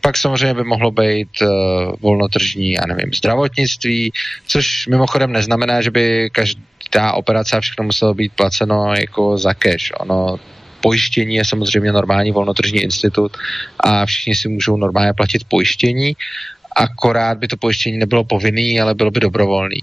Pak samozřejmě by mohlo být uh, volnotržní, já nevím, zdravotnictví, což mimochodem neznamená, že by každá operace a všechno muselo být placeno jako za cash. Ono pojištění je samozřejmě normální volnotržní institut a všichni si můžou normálně platit pojištění, akorát by to pojištění nebylo povinný, ale bylo by dobrovolný.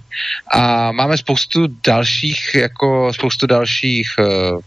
A máme spoustu dalších, jako spoustu dalších uh,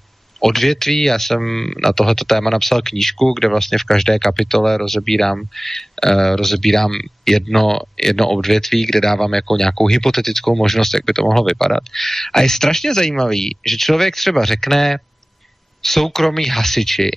odvětví. Já jsem na tohleto téma napsal knížku, kde vlastně v každé kapitole rozebírám, uh, rozebírám jedno, jedno odvětví, kde dávám jako nějakou hypotetickou možnost, jak by to mohlo vypadat. A je strašně zajímavý, že člověk třeba řekne soukromí hasiči,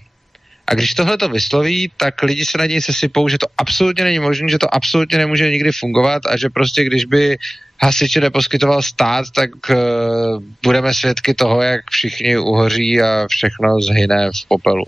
a když tohle to vysloví, tak lidi se na něj sesypou, že to absolutně není možné, že to absolutně nemůže nikdy fungovat a že prostě když by hasiče neposkytoval stát, tak uh, budeme svědky toho, jak všichni uhoří a všechno zhyne v popelu.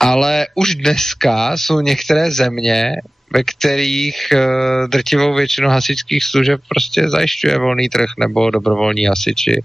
Ale už dneska jsou některé země, ve kterých uh, drtivou většinu hasičských služeb prostě zajišťuje volný trh nebo dobrovolní hasiči.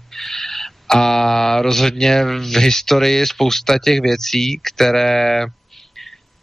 A rozhodně v historii spousta těch věcí, které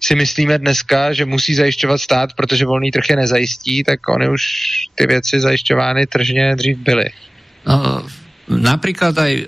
si myslíme dneska, že musí zajišťovat stát, protože volný trh je nezajistí, tak oni už ty věci zajišťovány tržně dřív byly. No, napríklad aj uh,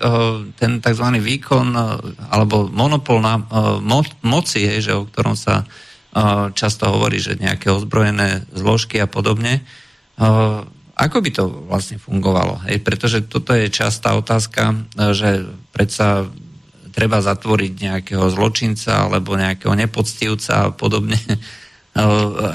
ten tzv. výkon uh, alebo monopol na uh, mo- moci, je, že, o ktorom sa uh, často hovorí, že nejaké ozbrojené zložky a podobne. Uh, ako by to vlastne fungovalo? Hej, pretože toto je častá otázka, že predsa treba zatvoriť nejakého zločinca alebo nejakého nepoctivca a podobne,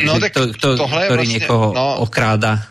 no, tak to, to, tohle ktorý vlastně, někoho no, okráda.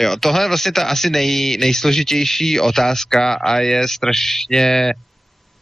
Jo, tohle je vlastně ta asi nej, nejsložitější otázka a je strašně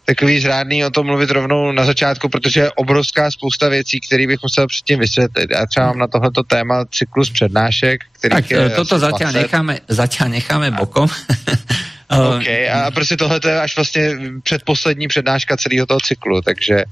takový zrádný o tom mluvit rovnou na začátku, protože je obrovská spousta věcí, které bych musel předtím vysvětlit. Já třeba mám na tohleto téma cyklus přednášek, který tak, je toto zatím necháme, zatím necháme bokom. OK, a prostě tohle je až vlastně předposlední přednáška celého toho cyklu, takže...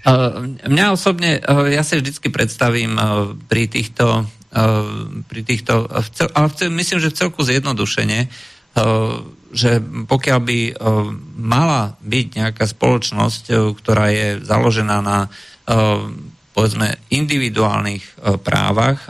Mňa osobně, já si vždycky představím pri týchto, pri týchto ale myslím, že v celku zjednodušeně, že pokiaľ by mala byť nejaká spoločnosť, ktorá je založená na povedzme individuálnych právach,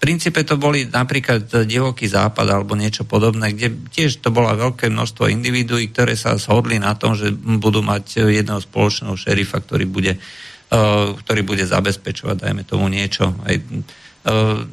princípe to boli napríklad divoký západ alebo niečo podobné, kde tiež to bola veľké množstvo individuí, ktoré sa shodli na tom, že budú mať jedného spoločného šerifa, ktorý bude, uh, ktorý bude zabezpečovať, dajme tomu niečo. Aj, uh,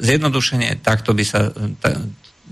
zjednodušenie, takto by, sa, ta,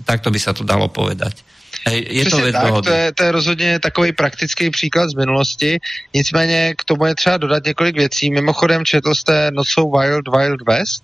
takto by sa to dalo povedať. Je to věc tak, to je, to je rozhodně takový praktický příklad z minulosti, nicméně k tomu je třeba dodat několik věcí. Mimochodem četl jste Nocou Wild Wild West?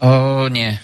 O, ne.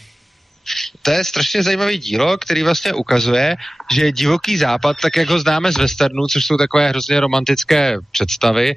To je strašně zajímavý dílo, který vlastně ukazuje, že divoký západ, tak jak ho známe z westernů, což jsou takové hrozně romantické představy,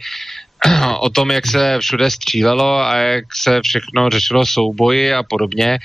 o tom, jak se všude střílelo a jak se všechno řešilo souboji a podobně,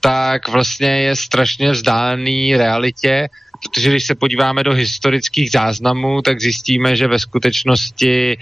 tak vlastně je strašně vzdálený realitě, protože když se podíváme do historických záznamů, tak zjistíme, že ve skutečnosti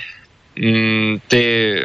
mm, ty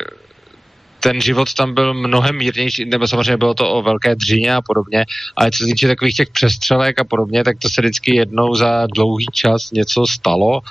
ten život tam byl mnohem mírnější, nebo samozřejmě bylo to o velké dřině a podobně, ale co se týče takových těch přestřelek a podobně, tak to se vždycky jednou za dlouhý čas něco stalo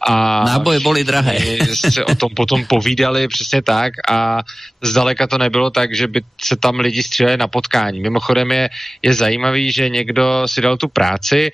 a Náboje byly drahé. se o tom potom povídali přesně tak a zdaleka to nebylo tak, že by se tam lidi stříleli na potkání. Mimochodem je, je zajímavý, že někdo si dal tu práci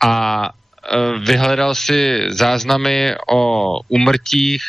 a e, vyhledal si záznamy o umrtích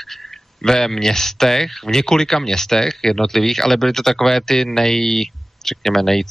ve městech, v několika městech jednotlivých, ale byly to takové ty nej, řekněme, nej,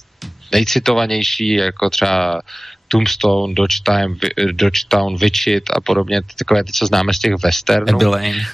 nejcitovanější, jako třeba Tombstone, Dodgetown, Dodgetown, Wichita a podobně, takové ty, co známe z těch westernů.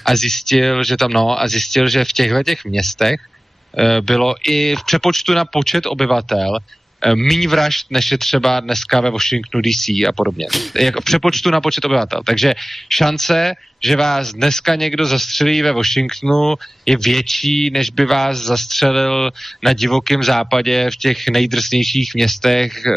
A zjistil, že tam, no, a zjistil, že v těchto těch městech uh, bylo i v přepočtu na počet obyvatel Eh, méně vražd, než je třeba dneska ve Washingtonu DC a podobně. Jako přepočtu na počet obyvatel. Takže šance, že vás dneska někdo zastřelí ve Washingtonu, je větší, než by vás zastřelil na divokém západě v těch nejdrsnějších městech, eh,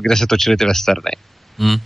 kde se točily ty westerny. Hmm.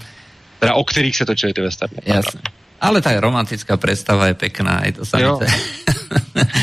Teda o kterých se točily ty westerny. Jasně. Ale ta romantická představa je pěkná, je to samice.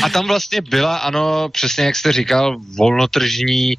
A tam vlastně byla, ano, přesně jak jste říkal, volnotržní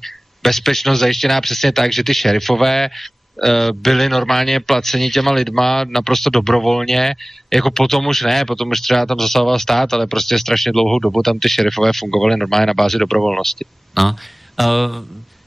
bezpečnost zajištěná přesně tak, že ty šerifové uh, byli normálně placeni těma lidma naprosto dobrovolně, jako potom už ne, potom už třeba tam zasahoval stát, ale prostě strašně dlouhou dobu tam ty šerifové fungovaly normálně na bázi dobrovolnosti. No, uh,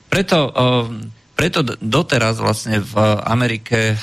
preto uh preto doteraz vlastne v Amerike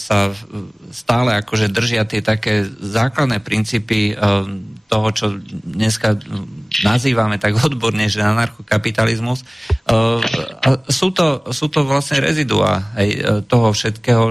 sa stále akože držia tie také základné princípy toho, čo dneska nazývame tak odborne, že anarchokapitalizmus. Sú to, sú to vlastne rezidua e, toho všetkého,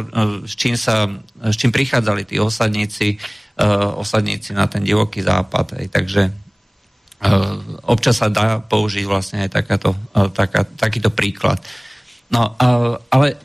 s čím, sa, s čím prichádzali tí osadníci, osadníci na ten divoký západ. Takže občas sa dá použiť vlastne aj takáto, taká, takýto príklad. No, ale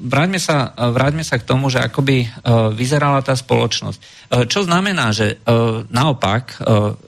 vráťme sa, vráťme sa k tomu, že akoby vyzerala tá spoločnosť. Čo znamená, že naopak,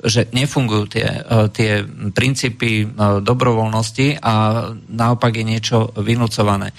že nefungujú tie, tie princípy dobrovoľnosti a naopak je niečo vynúcované.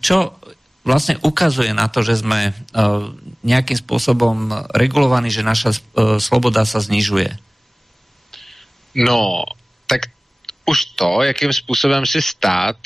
Čo vlastne ukazuje na to, že sme nejakým spôsobom regulovaní, že naša sloboda sa znižuje? No, tak už to, jakým způsobem si stát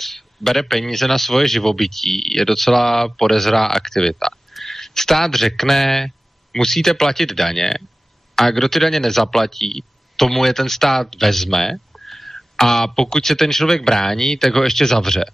bere peníze na svoje živobytí, je docela podezrá aktivita. Stát řekne, musíte platit daně a kdo ty daně nezaplatí, tomu je ten stát vezme a pokud se ten člověk brání, tak ho ještě zavře.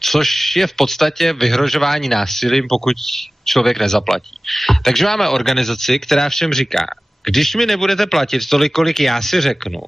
Což je v podstatě vyhrožování násilím, pokud člověk nezaplatí. Takže máme organizaci, která všem říká, když mi nebudete platit tolik, kolik já si řeknu,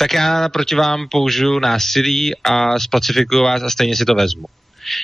tak já proti vám použiju násilí a spacifikuju vás a stejně si to vezmu.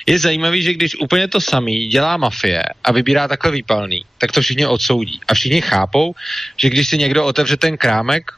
Je zajímavý, že když úplně to samý dělá mafie a vybírá takhle výpalný, tak to všichni odsoudí. A všichni chápou, že když si někdo otevře ten krámek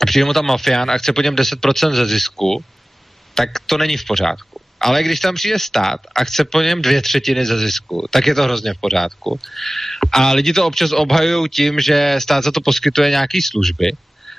a přijde mu tam mafián a chce po něm 10% ze zisku, tak to není v pořádku. Ale když tam přijde stát a chce po něm dvě třetiny ze zisku, tak je to hrozně v pořádku. A lidi to občas obhajují tím, že stát za to poskytuje nějaké služby,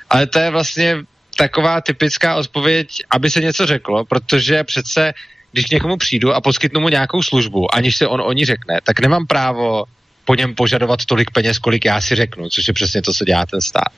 ale to je vlastně taková typická odpověď, aby se něco řeklo, protože přece, když k někomu přijdu a poskytnu mu nějakou službu, aniž se on o ní řekne, tak nemám právo po něm požadovat tolik peněz, kolik já si řeknu, což je přesně to, co dělá ten stát.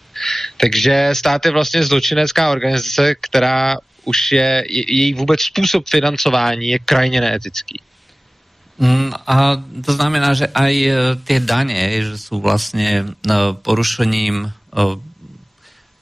Takže stát je vlastně zločinecká organizace, která už je, její vůbec způsob financování je krajně neetický. Mm, a to znamená, že aj e, tie dane, že sú vlastne porušením e,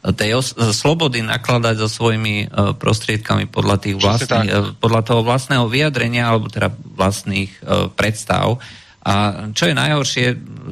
tej slobody nakladať so svojimi uh, prostriedkami podľa, tých vlastných, uh, podľa toho vlastného vyjadrenia alebo teda vlastných uh, predstav. A čo je najhoršie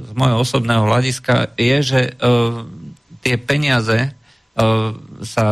z môjho osobného hľadiska je, že tie peniaze sa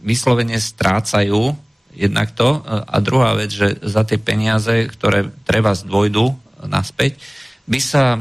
vyslovene strácajú jednak to a druhá vec, že za tie peniaze, ktoré treba zdvojdu naspäť, by sa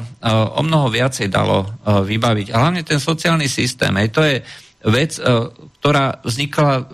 o mnoho viacej dalo vybaviť. A hlavne ten sociálny systém, hej, to je vec, e, ktorá vznikla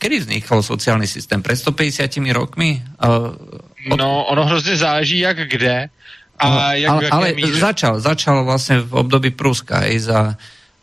Kedy vznikal sociálny systém? Pred 150 rokmi? Od... No, ono hrozně záleží, jak kde. A no, jak ale, ale začal, začal vlastně v období Pruska i za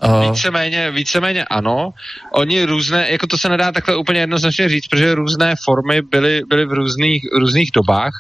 Uh... Víceméně, víceméně ano. Oni různé, jako to se nedá takhle úplně jednoznačně říct, protože různé formy byly, byly v různých, různých dobách,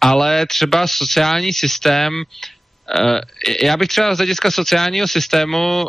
ale třeba sociální systém, uh, já bych třeba z hlediska sociálního systému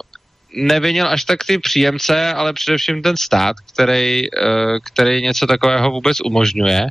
nevinil až tak ty příjemce, ale především ten stát, který, eh, který něco takového vůbec umožňuje.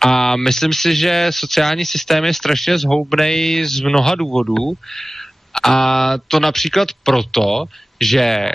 A myslím si, že sociální systém je strašně zhoubný z mnoha důvodů. A to například proto, že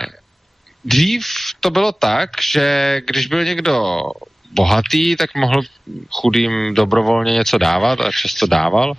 dřív to bylo tak, že když byl někdo bohatý, tak mohl chudým dobrovolně něco dávat a často dával.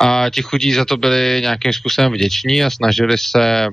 A ti chudí za to byli nějakým způsobem vděční a snažili se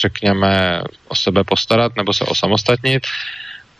řekněme, o sebe postarat nebo se osamostatnit.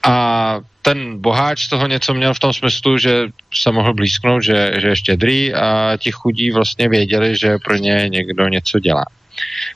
A ten boháč toho něco měl v tom smyslu, že se mohl blízknout, že, že je štědrý a ti chudí vlastně věděli, že pro ně někdo něco dělá.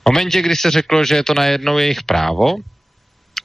V momentě, kdy se řeklo, že je to najednou jejich právo,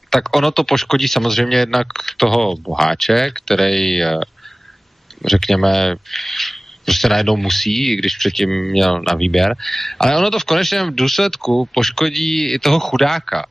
tak ono to poškodí samozřejmě jednak toho boháče, který, eh, řekněme, prostě najednou musí, i když předtím měl na výběr. Ale ono to v konečném důsledku poškodí i toho chudáka,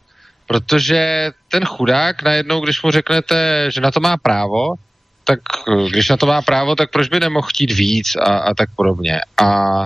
protože ten chudák najednou, když mu řeknete, že na to má právo, tak když na to má právo, tak proč by nemohl chtít víc a, a tak podobně. A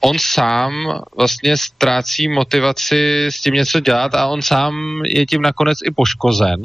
on sám vlastně ztrácí motivaci s tím něco dělat a on sám je tím nakonec i poškozen,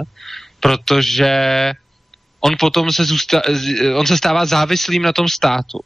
protože on potom se, zůsta- on se stává závislým na tom státu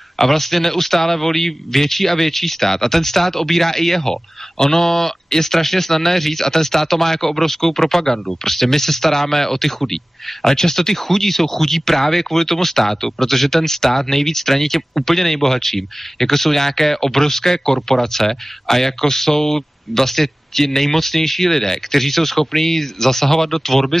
a vlastně neustále volí větší a větší stát. A ten stát obírá i jeho. Ono je strašně snadné říct a ten stát to má jako obrovskou propagandu. Prostě my se staráme o ty chudí. Ale často ty chudí jsou chudí právě kvůli tomu státu, protože ten stát nejvíc straní těm úplně nejbohatším, jako jsou nějaké obrovské korporace a jako jsou vlastně ti nejmocnější lidé, kteří jsou schopní zasahovat do tvorby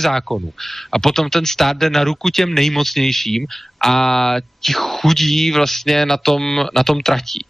zákonů. A potom ten stát jde na ruku těm nejmocnějším a ti chudí vlastně na tom, na tom tratí.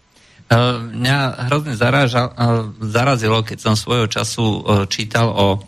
Uh, mňa hrozne zarážal, uh, zarazilo, keď som svojho času uh, čítal o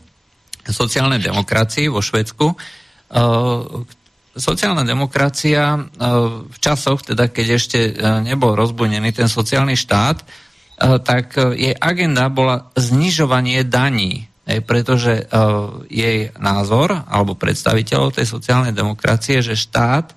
sociálnej demokracii vo Švedsku. Sociálna demokracia v časoch, teda keď ešte nebol rozbunený ten sociálny štát, Eh, tak eh, jej agenda bola znižovanie daní, pretože eh, jej názor alebo predstaviteľov tej sociálnej demokracie, že štát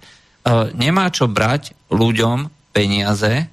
nemá čo brať ľuďom peniaze,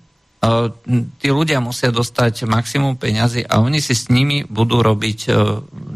tí ľudia musia dostať maximum peniazy a oni si s nimi budú robiť,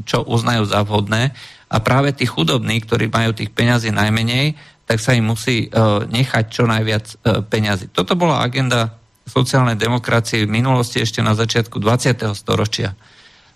čo uznajú za vhodné a práve tí chudobní, ktorí majú tých peňazí najmenej, tak sa im musí nechať čo najviac peňazí. Toto bola agenda sociálnej demokracie v minulosti ešte na začiatku 20. storočia.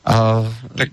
A... Tak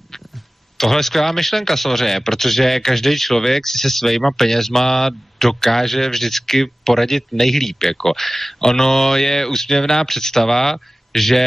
tohle je skvělá myšlenka samozřejmě, protože každý člověk si se svýma penězma dokáže vždycky poradit nejlíp. Jako. Ono je úsměvná představa, že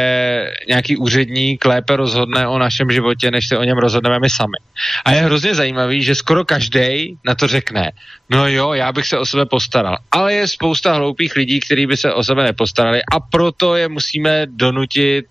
nějaký úředník lépe rozhodne o našem životě, než se o něm rozhodneme my sami. A je hrozně zajímavý, že skoro každý na to řekne, no jo, já bych se o sebe postaral. Ale je spousta hloupých lidí, kteří by se o sebe nepostarali a proto je musíme donutit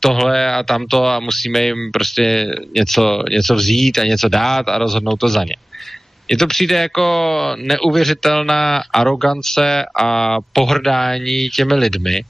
tohle a tamto a musíme jim prostě něco, něco vzít a něco dát a rozhodnout to za ně. Je to přijde jako neuvěřitelná arogance a pohrdání těmi lidmi.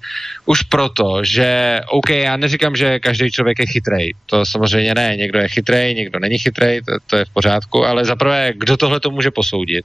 Už proto, že, OK, já neříkám, že každý člověk je chytrej. To samozřejmě ne. Někdo je chytrej, někdo není chytrej, to, to je v pořádku, ale zaprvé, kdo tohle to může posoudit?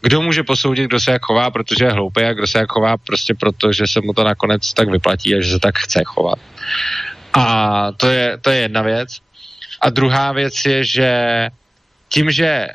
Kdo může posoudit, kdo se jak chová, protože je hloupý a kdo se jak chová prostě proto, že se mu to nakonec tak vyplatí a že se tak chce chovat. A to je, to je jedna věc. A druhá věc je, že tím, že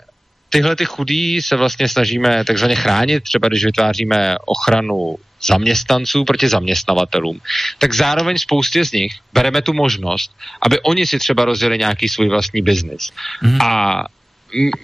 tyhle ty chudí se vlastně snažíme takzvaně chránit, třeba když vytváříme ochranu zaměstnanců proti zaměstnavatelům, tak zároveň spoustě z nich bereme tu možnost, aby oni si třeba rozjeli nějaký svůj vlastní biznis. Mm. A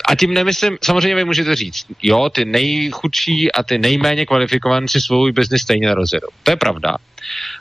a tím nemyslím, samozřejmě vy můžete říct, jo, ty nejchudší a ty nejméně kvalifikovaní si svůj biznis stejně rozjedou. To je pravda.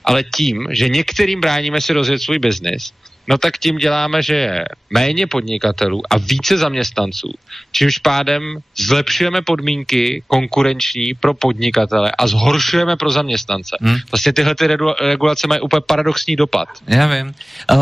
Ale tím, že některým bráníme si rozjet svůj biznis, no tak tím děláme, že je méně podnikatelů a více zaměstnanců, čímž pádem zlepšujeme podmínky konkurenční pro podnikatele a zhoršujeme pro zaměstnance. Hmm. Vlastně tyhle ty regulace mají úplně paradoxní dopad. Já vím. Uh,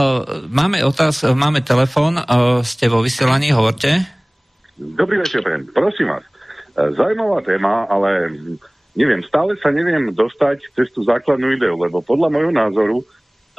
máme otáz, máme telefon, uh, jste vo vysílání, hovorte. Dobrý večer, prosím vás. Eh, Zajímavá téma, ale neviem, stále sa neviem dostať cez tú základnú ideu, lebo podľa môjho názoru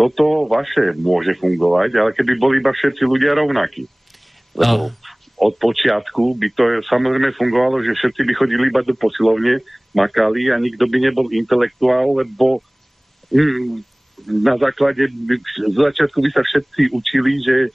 toto vaše môže fungovať, ale keby boli iba všetci ľudia rovnakí. Lebo od počiatku by to samozrejme fungovalo, že všetci by chodili iba do posilovne, makali a nikto by nebol intelektuál, lebo hm, na základe, z začiatku by sa všetci učili, že e,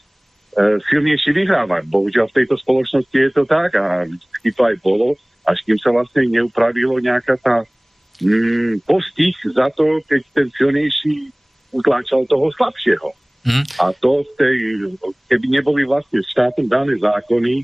silnejší vyhráva. Bohužiaľ v tejto spoločnosti je to tak a vždy to aj bolo, až kým sa vlastne neupravilo nejaká tá hm, postih za to, keď ten silnejší utláčal toho slabšieho. Hmm. A to v tej, keby neboli vlastne štátom dané zákony,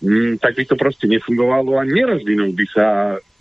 mm, tak by to proste nefungovalo a nerozvinul by sa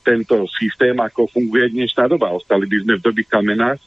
tento systém, ako funguje dnešná doba. Ostali by sme v doby kamena,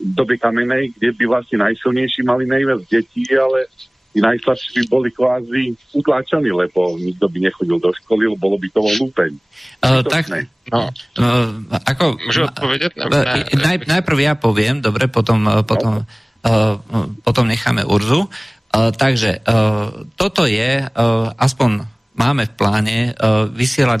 dobe kamenej, kde by vlastne najsilnejší mali najviac detí, ale tí najslabší by boli kvázi utláčaní, lebo nikto by nechodil do školy, lebo bolo by to lúpeň. Uh, tak, no, uh, ako... Môžu odpovedať? Uh, naj, najprv ja poviem, dobre, potom, potom, no. uh, potom necháme Urzu. Uh, takže uh, toto je, uh, aspoň máme v pláne uh, vysielať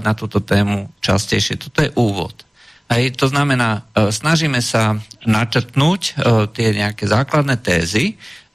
na túto tému častejšie. Toto je úvod. Hej, to znamená, uh, snažíme sa načrtnúť uh, tie nejaké základné tézy, Eh,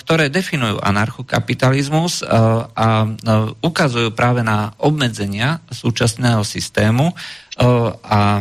ktoré definujú anarchokapitalizmus eh, a eh, ukazujú práve na obmedzenia súčasného systému a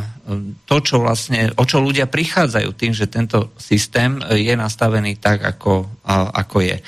to, čo vlastne, o čo ľudia prichádzajú tým, že tento systém je nastavený tak, ako, ako je.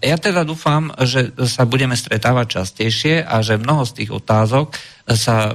Ja teda dúfam, že sa budeme stretávať častejšie a že mnoho z tých otázok sa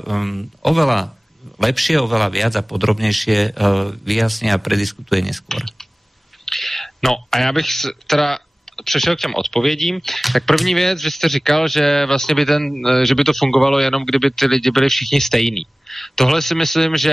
oveľa lepšie, oveľa viac a podrobnejšie vyjasní a prediskutuje neskôr. No a já bych teda přešel k těm odpovědím, tak první věc, vy jste říkal, že vlastně by, ten, že by to fungovalo jenom, kdyby ty lidi byli všichni stejní. Tohle si myslím, že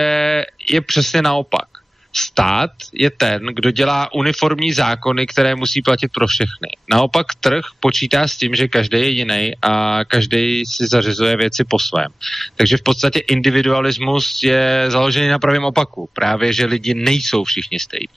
je přesně naopak. Stát je ten, kdo dělá uniformní zákony, které musí platit pro všechny. Naopak trh počítá s tím, že každý je jiný a každý si zařizuje věci po svém. Takže v podstatě individualismus je založený na pravém opaku. Právě, že lidi nejsou všichni stejní.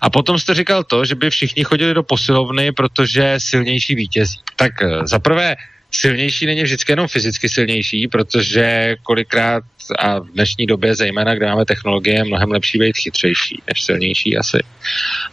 A potom jste říkal to, že by všichni chodili do posilovny, protože silnější vítězí. Tak eh, zaprvé silnější není vždycky jenom fyzicky silnější, protože kolikrát a v dnešní době, zejména kde máme technologie, je mnohem lepší být chytřejší než silnější asi.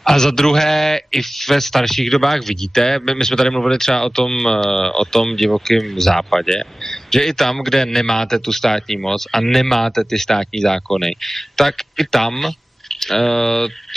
A za druhé, i ve starších dobách vidíte, my, my jsme tady mluvili třeba o tom, eh, o tom divokém západě, že i tam, kde nemáte tu státní moc a nemáte ty státní zákony, tak i tam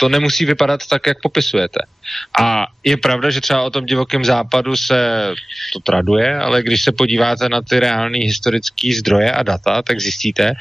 to nemusí vypadat tak, jak popisujete. A je pravda, že třeba o tom divokém západu se to traduje, ale když se podíváte na ty reální historické zdroje a data, tak zjistíte,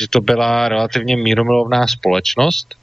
že to byla relativně míromilovná společnost,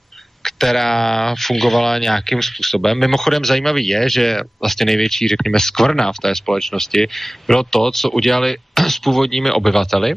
která fungovala nějakým způsobem. Mimochodem zajímavý je, že vlastně největší, řekněme, skvrna v té společnosti bylo to, co udělali s původními obyvateli,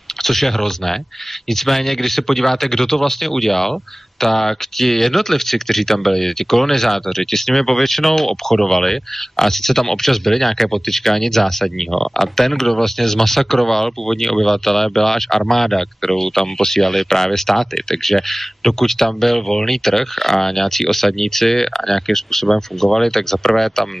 což je hrozné. Nicméně, když se podíváte, kdo to vlastně udělal, tak ti jednotlivci, kteří tam byli, ti kolonizátoři, ti s nimi povětšinou obchodovali a sice tam občas byly nějaké potyčky a nic zásadního. A ten, kdo vlastně zmasakroval původní obyvatele, byla až armáda, kterou tam posílali právě státy. Takže dokud tam byl volný trh a nějací osadníci a nějakým způsobem fungovali, tak zaprvé tam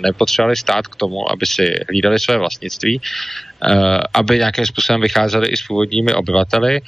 nepotřebovali stát k tomu, aby si hlídali své vlastnictví, eh, aby nějakým způsobem vycházeli i s původními obyvateli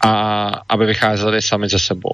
a aby vycházeli sami ze sebou.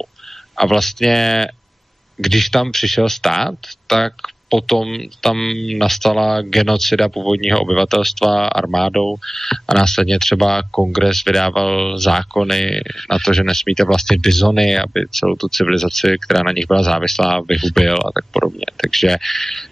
A vlastně, když tam přišel stát, tak potom tam nastala genocida původního obyvatelstva armádou a následně třeba kongres vydával zákony na to, že nesmíte vlastně bizony, aby celou tu civilizaci, která na nich byla závislá, vyhubil a tak podobně. Takže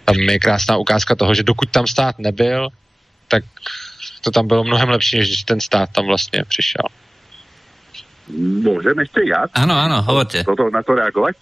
tam je krásná ukázka toho, že dokud tam stát nebyl, tak to tam bylo mnohem lepší, než když ten stát tam vlastně přišel. Môžem ešte ja? Áno, áno, hovorte. Toto, na to reagovať. E,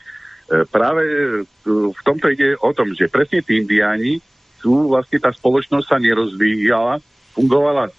práve e, v tomto ide o tom, že presne tí indiáni sú vlastne tá spoločnosť sa nerozvíjala fungovala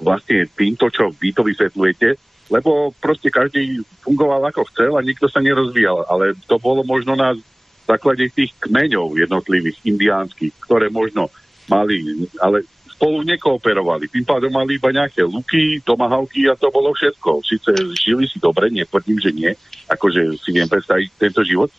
vlastne týmto, čo vy to vysvetľujete, lebo proste každý fungoval ako chcel a nikto sa nerozvíjal. Ale to bolo možno na základe tých kmeňov jednotlivých indiánskych, ktoré možno mali, ale spolu nekooperovali. Tým pádom mali iba nejaké luky, tomahavky a to bolo všetko. Sice žili si dobre, netvrdím, že nie, akože si viem predstaviť tento život,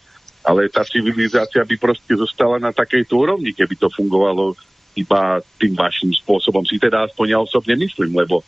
ale tá civilizácia by proste zostala na takejto úrovni, keby to fungovalo iba tým vašim spôsobom. Si teda aspoň ja osobne myslím, lebo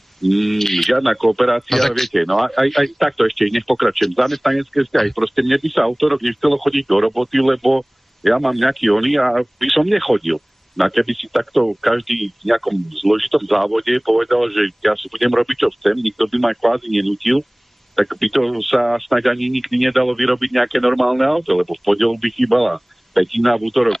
mm, žiadna kooperácia, no tak... viete, no aj, aj, aj takto ešte, nech pokračujem. Zamestnanecké vzťahy, proste mne by sa autorok nechcelo chodiť do roboty, lebo ja mám nejaký oný a by som nechodil. No keby si takto každý v nejakom zložitom závode povedal, že ja si budem robiť, čo chcem, nikto by ma kvázi nenutil, tak by to sa snáď ani nikdy nedalo vyrobiť nejaké normálne auto, lebo v podielu by chýbala petina, v útorok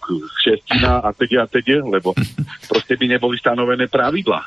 šestina a teď a teď, lebo prostě by neboli stanovené pravidla.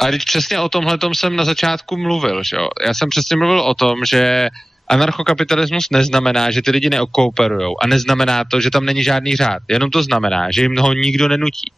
A teď přesně o tomhle jsem na začátku mluvil, že jo? Já jsem přesně mluvil o tom, že anarchokapitalismus neznamená, že ty lidi neokooperují a neznamená to, že tam není žádný řád. Jenom to znamená, že jim ho nikdo nenutí.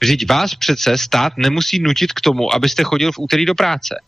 Vždyť vás přece stát nemusí nutit k tomu, abyste chodil v úterý do práce.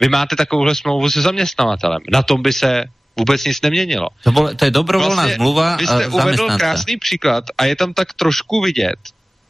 Vy máte takovouhle smlouvu se zaměstnavatelem. Na tom by se vůbec nic neměnilo. To, bol, to je dobrovolná vlastně, zmluva Vy jste uvedl krásný příklad a je tam tak trošku vidět,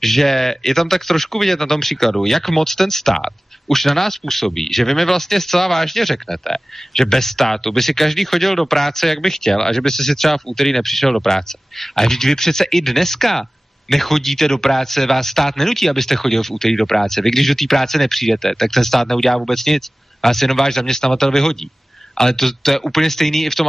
že je tam tak trošku vidět na tom příkladu, jak moc ten stát už na nás působí, že vy mi vlastně zcela vážně řeknete, že bez státu by si každý chodil do práce, jak by chtěl a že by si třeba v úterý nepřišel do práce. A vy přece i dneska nechodíte do práce, vás stát nenutí, abyste chodil v úterý do práce. Vy když do té práce nepřijdete, tak ten stát neudělá vůbec nic. Vás jenom váš zaměstnavatel vyhodí. Ale to, to je úplně stejný i v tom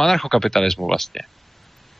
anarchokapitalismu vlastně.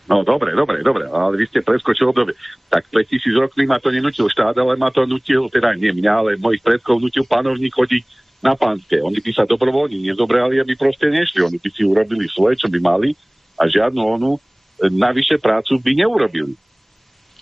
No dobre, dobre, dobre, ale vy ste preskočili obdobie. Tak pre tisíc rokmi ma to nenutil štát, ale ma to nutil, teda nie mňa, ale mojich predkov nutil panovník chodiť na pánske. Oni by sa dobrovoľne nezobrali, aby proste nešli. Oni by si urobili svoje, čo by mali a žiadnu onu e, navyše prácu by neurobili.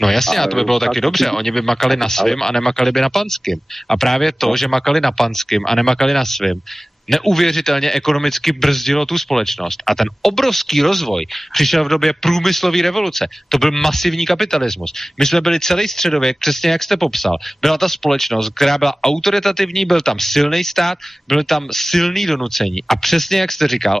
No jasně, a to by bylo taky dobře. Oni by makali na svým a nemakali by na panským. A právě to, no. že makali na panským a nemakali na svým, neuvěřitelně ekonomicky brzdilo tu společnost. A ten obrovský rozvoj přišel v době průmyslové revoluce. To byl masivní kapitalismus. My jsme byli celý středověk, přesně jak jste popsal. Byla ta společnost, která byla autoritativní, byl tam silný stát, byly tam silný donucení. A přesně jak jste říkal,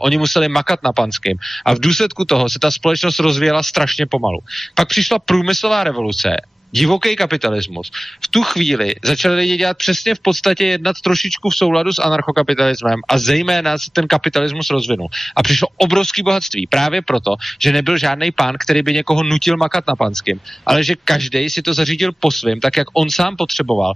oni museli makat na panském. A v důsledku toho se ta společnost rozvíjela strašně pomalu. Pak přišla průmyslová revoluce divoký kapitalismus. V tu chvíli začali lidi dělat přesně v podstatě jednat trošičku v souladu s anarchokapitalismem a zejména se ten kapitalismus rozvinul. A přišlo obrovský bohatství právě proto, že nebyl žádný pán, který by někoho nutil makat na panským, ale že každý si to zařídil po svém, tak jak on sám potřeboval.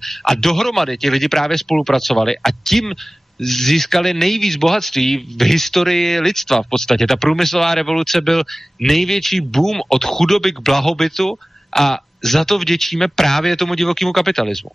A dohromady ti lidi právě spolupracovali a tím získali nejvíc bohatství v historii lidstva v podstatě. Ta průmyslová revoluce byl největší boom od chudoby k blahobytu a za to vděčíme právě tomu divokému kapitalismu.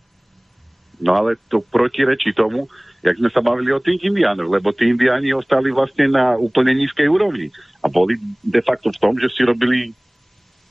No ale to protirečí tomu, jak sme sa bavili o tých indiánoch, lebo tí indiáni ostali vlastne na úplne nízkej úrovni a boli de facto v tom, že si robili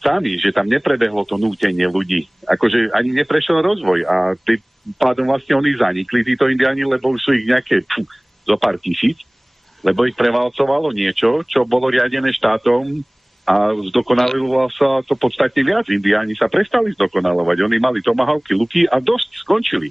sami, že tam neprebehlo to nútenie ľudí. Akože ani neprešiel rozvoj a tým pádom vlastne oni zanikli, títo indiáni, lebo už sú ich nejaké pfu, zo pár tisíc, lebo ich prevalcovalo niečo, čo bolo riadené štátom a zdokonalovalo sa to podstatne viac. Indiáni sa prestali zdokonalovať. Oni mali tomahavky, luky a dosť skončili.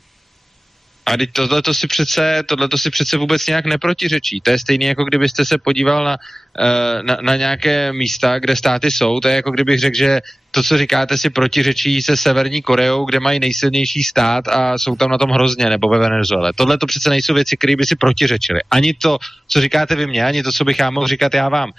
A tohle to si přece, tohle to si přece vůbec nějak neprotiřečí. To je stejné, jako kdybyste se podíval na, eh, na, na nějaké místa, kde státy jsou. To je jako kdybych řekl, že to, co říkáte, si protiřečí se Severní Koreou, kde mají nejsilnější stát a jsou tam na tom hrozně, nebo ve Venezuele. Tohle to přece nejsou věci, které by si protiřečily. Ani to, co říkáte vy mně, ani to, co bych já mohl říkat já vám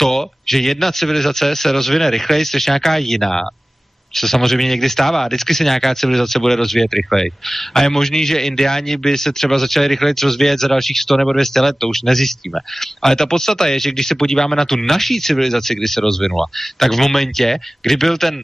to, že jedna civilizace se rozvine rychleji než nějaká jiná, se samozřejmě někdy stává. Vždycky se nějaká civilizace bude rozvíjet rychleji. A je možný, že indiáni by se třeba začali rychleji rozvíjet za dalších 100 nebo 200 let, to už nezjistíme. Ale ta podstata je, že když se podíváme na tu naší civilizaci, kdy se rozvinula, tak v momentě, kdy byl ten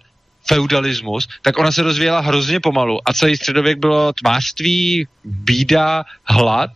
feudalismus, tak ona se rozvíjela hrozně pomalu a celý středověk bylo tmářství, bída, hlad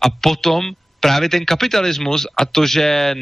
a potom právě ten kapitalismus a to, že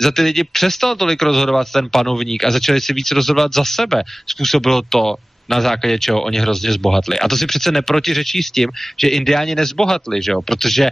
za ty lidi přestal tolik rozhodovat ten panovník a začali si víc rozhodovat za sebe. Způsobilo to, na základě čeho oni hrozně zbohatli. A to si přece neprotiřečí s tím, že indiáni nezbohatli, že jo? protože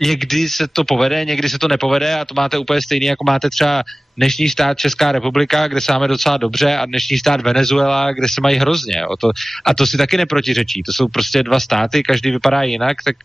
někdy se to povede, někdy se to nepovede a to máte úplně stejný, jako máte třeba dnešní stát Česká republika, kde se máme docela dobře a dnešní stát Venezuela, kde se mají hrozně. O to, a to si taky neprotiřečí. To jsou prostě dva státy, každý vypadá jinak, tak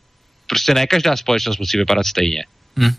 prostě ne každá společnost musí vypadat stejně. Hmm.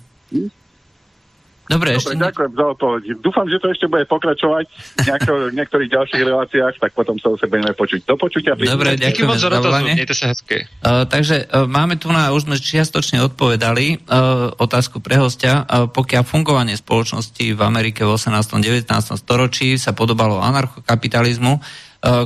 Dobre, Dobre ešte... ďakujem za odpoveď. Dúfam, že to ešte bude pokračovať v niektorých ďalších reláciách, tak potom sa zase budeme počuť. Do počutia. Dobre, ďakujem za zavolanie. Uh, takže uh, máme tu na, už sme čiastočne odpovedali uh, otázku pre hostia. Uh, pokiaľ fungovanie spoločnosti v Amerike v 18. 19. storočí sa podobalo anarchokapitalizmu, uh,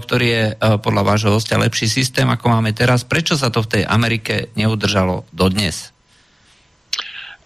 ktorý je uh, podľa vášho hostia lepší systém, ako máme teraz, prečo sa to v tej Amerike neudržalo dodnes?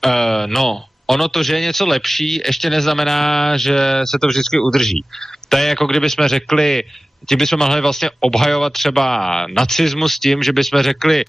Uh, no, ono to, že je něco lepší, ještě neznamená, že se to vždycky udrží. To je jako kdyby jsme řekli, tím bychom mohli vlastně obhajovat třeba nacismus tím, že bychom řekli,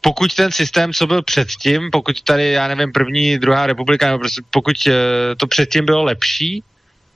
pokud ten systém, co byl předtím, pokud tady, já nevím, první, druhá republika, nebo prostě pokud eh, to předtím bylo lepší,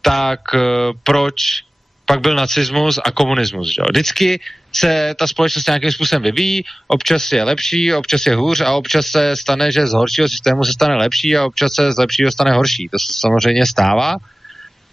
tak eh, proč pak byl nacismus a komunismus. Že? Vždycky se ta společnost nějakým způsobem vyvíjí, občas je lepší, občas je hůř a občas se stane, že z horšího systému se stane lepší a občas se z lepšího stane horší. To se samozřejmě stává.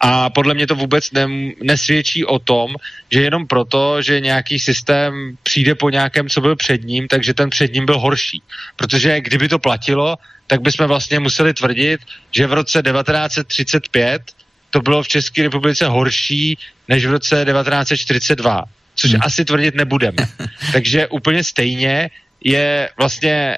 A podle mě to vůbec ne, nesvědčí o tom, že jenom proto, že nějaký systém přijde po nějakém, co byl před ním, takže ten před ním byl horší. Protože kdyby to platilo, tak bychom vlastně museli tvrdit, že v roce 1935 to bylo v České republice horší než v roce 1942 což hmm. asi tvrdit nebudeme. Takže úplně stejně je vlastně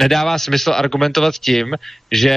nedává smysl argumentovat tím, že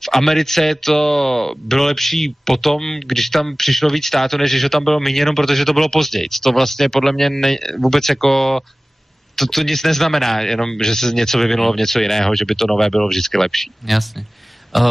v Americe to bylo lepší potom, když tam přišlo víc států, než že tam bylo méně, jenom protože to bylo později. To vlastně podle mě ne, vůbec jako to, to nic neznamená, jenom že se něco vyvinulo v něco jiného, že by to nové bylo vždycky lepší. Jasně. Uh,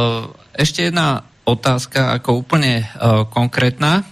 ještě jedna otázka, jako úplně uh, konkrétna.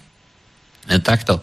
Takto. Uh,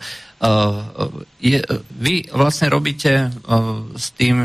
je, vy vlastne robíte uh, s tým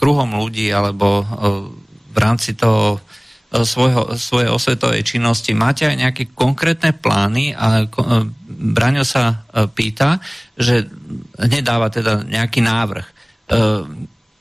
kruhom ľudí alebo uh, v rámci toho svojho, svojej osvetovej činnosti. Máte aj nejaké konkrétne plány a Braňo sa pýta, že nedáva teda nejaký návrh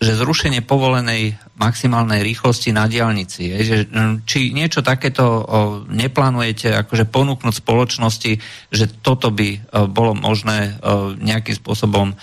že zrušenie povolenej maximálnej rýchlosti na diálnici, je, že, hm, či niečo takéto o, neplánujete akože ponúknuť spoločnosti, že toto by o, bolo možné o, nejakým spôsobom o,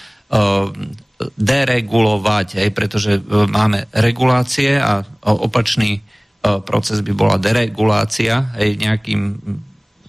deregulovať, hej, pretože máme regulácie a opačný proces by bola deregulácia hej, nejakým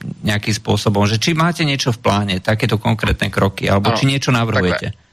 nejakým spôsobom, že či máte niečo v pláne, takéto konkrétne kroky, alebo ano, či niečo navrhujete. Takhle.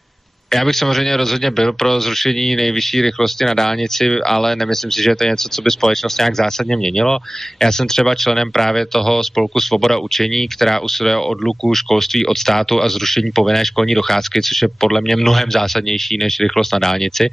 Já bych samozřejmě rozhodně byl pro zrušení nejvyšší rychlosti na dálnici, ale nemyslím si, že to je něco, co by společnost nějak zásadně měnilo. Já jsem třeba členem právě toho spolku Svoboda učení, která usiluje o odluku školství od státu a zrušení povinné školní docházky, což je podle mě mnohem zásadnější než rychlost na dálnici.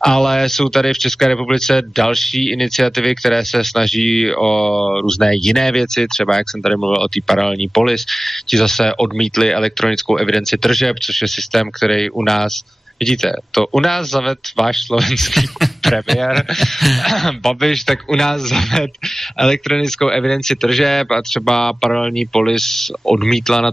Ale jsou tady v České republice další iniciativy, které se snaží o různé jiné věci, třeba jak jsem tady mluvil o té paralelní polis. Ti zase odmítli elektronickou evidenci tržeb, což je systém, který u nás Vidíte, to u nás zaved váš slovenský premiér Babiš, tak u nás zaved elektronickou evidenci tržeb a třeba paralelní polis odmítla na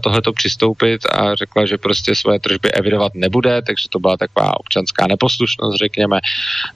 tohleto přistoupit a řekla, že prostě svoje tržby evidovat nebude, takže to byla taková občanská neposlušnost, řekněme.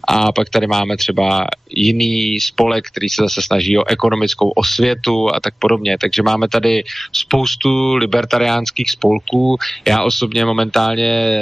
A pak tady máme třeba jiný spolek, který se zase snaží o ekonomickou osvětu a tak podobně. Takže máme tady spoustu libertariánských spolků. Já osobně momentálně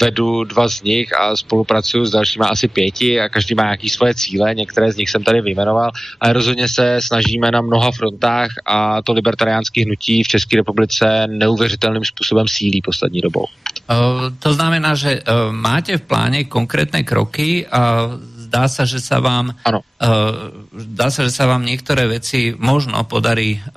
vedu dva z nich a spolupracuju s dalšíma asi pěti a každý má nějaký svoje cíle, některé z nich jsem tady vyjmenoval, ale rozhodně se snažíme na mnoha frontách a to libertariánské hnutí v České republice neuvěřitelným způsobem sílí poslední dobou. Uh, to znamená, že uh, máte v pláne konkrétne kroky a zdá sa, že sa vám ano. Uh, zdá sa, že sa vám niektoré veci možno podarí,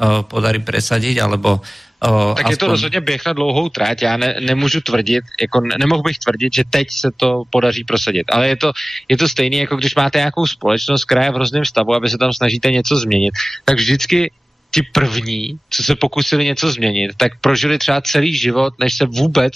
uh, podarí presadiť, alebo O, tak aspoň... je to rozhodně běh na dlouhou tráť. Já ne, nemůžu tvrdit, jako nemohl bych tvrdit, že teď se to podaří prosadit. Ale je to, je to stejné, jako když máte nějakou společnost, která je v hrozném stavu, aby se tam snažíte něco změnit, tak vždycky ti první, co se pokusili něco změnit, tak prožili třeba celý život, než se vůbec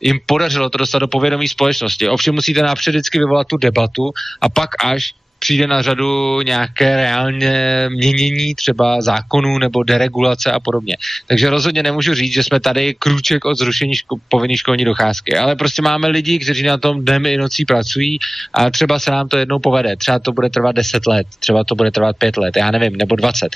jim podařilo to dostat do povědomí společnosti. Ovšem musíte napřed vždycky vyvolat tu debatu a pak až přijde na řadu nějaké reálně měnění třeba zákonů nebo deregulace a podobně. Takže rozhodně nemůžu říct, že jsme tady krůček od zrušení ško- povinné školní docházky, ale prostě máme lidi, kteří na tom dnem i nocí pracují a třeba se nám to jednou povede. Třeba to bude trvat 10 let, třeba to bude trvat 5 let, já nevím, nebo 20.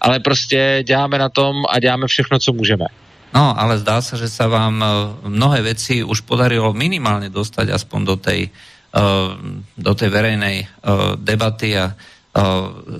Ale prostě děláme na tom a děláme všechno, co můžeme. No, ale zdá sa, že sa vám eh, mnohé veci už podarilo minimálne dostať aspoň do tej, do tej verejnej eh, debaty a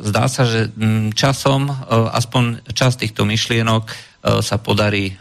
zdá sa, že mm, časom aspoň časť týchto myšlienok sa podarí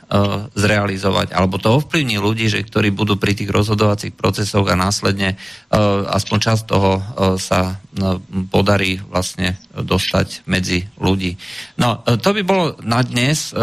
zrealizovať, alebo to ovplyvní ľudí, že ktorí budú pri tých rozhodovacích procesoch a následne aspoň časť toho sa podarí vlastne dostať medzi ľudí. No, to by bolo na dnes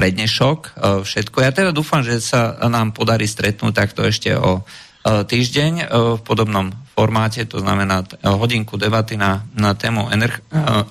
pre dnešok e, všetko. Ja teda dúfam, že sa nám podarí stretnúť takto ešte o týždeň e, v podobnom formáte, to znamená hodinku debaty na, na tému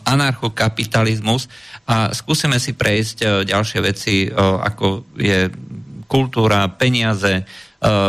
anarchokapitalizmus a skúsime si prejsť ďalšie veci, ako je kultúra, peniaze,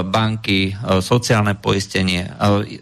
banky, sociálne poistenie.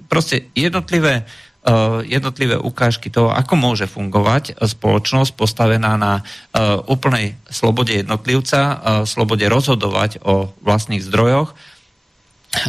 Proste jednotlivé Eh, jednotlivé ukážky toho, ako môže fungovať spoločnosť postavená na eh, úplnej slobode jednotlivca, eh, slobode rozhodovať o vlastných zdrojoch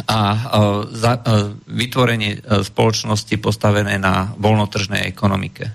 a vytvorenie spoločnosti postavené na voľnotržnej ekonomike.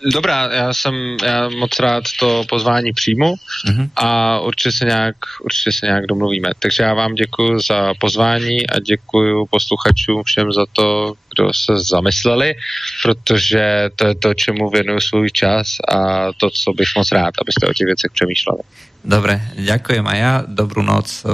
Dobrá, já jsem já moc rád to pozvání přijmu mm-hmm. a určitě se, nějak, určitě se nějak domluvíme. Takže já vám děkuji za pozvání a děkuji posluchačům všem za to, kdo se zamysleli, protože to je to, čemu věnuju svůj čas a to, co bych moc rád, abyste o těch věcech přemýšleli. Dobre, ďakujem a ja. Dobrú noc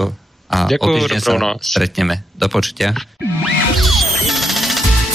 a Ďakujem, o týždeň sa noc. stretneme. Do počutia.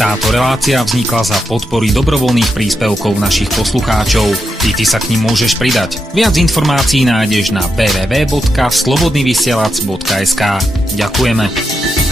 Táto relácia vznikla za podpory dobrovoľných príspevkov našich poslucháčov. I ty sa k ním môžeš pridať. Viac informácií nájdeš na www.slobodnyvysielac.sk Ďakujeme.